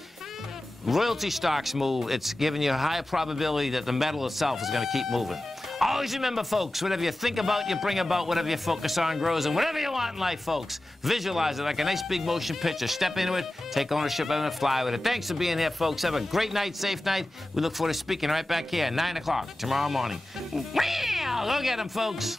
royalty stocks move, it's giving you a higher probability that the metal itself is going to keep moving. Always remember, folks, whatever you think about, you bring about. Whatever you focus on grows. And whatever you want in life, folks, visualize it like a nice big motion picture. Step into it, take ownership of it, and fly with it. Thanks for being here, folks. Have a great night, safe night. We look forward to speaking right back here at 9 o'clock tomorrow morning. Go get them, folks.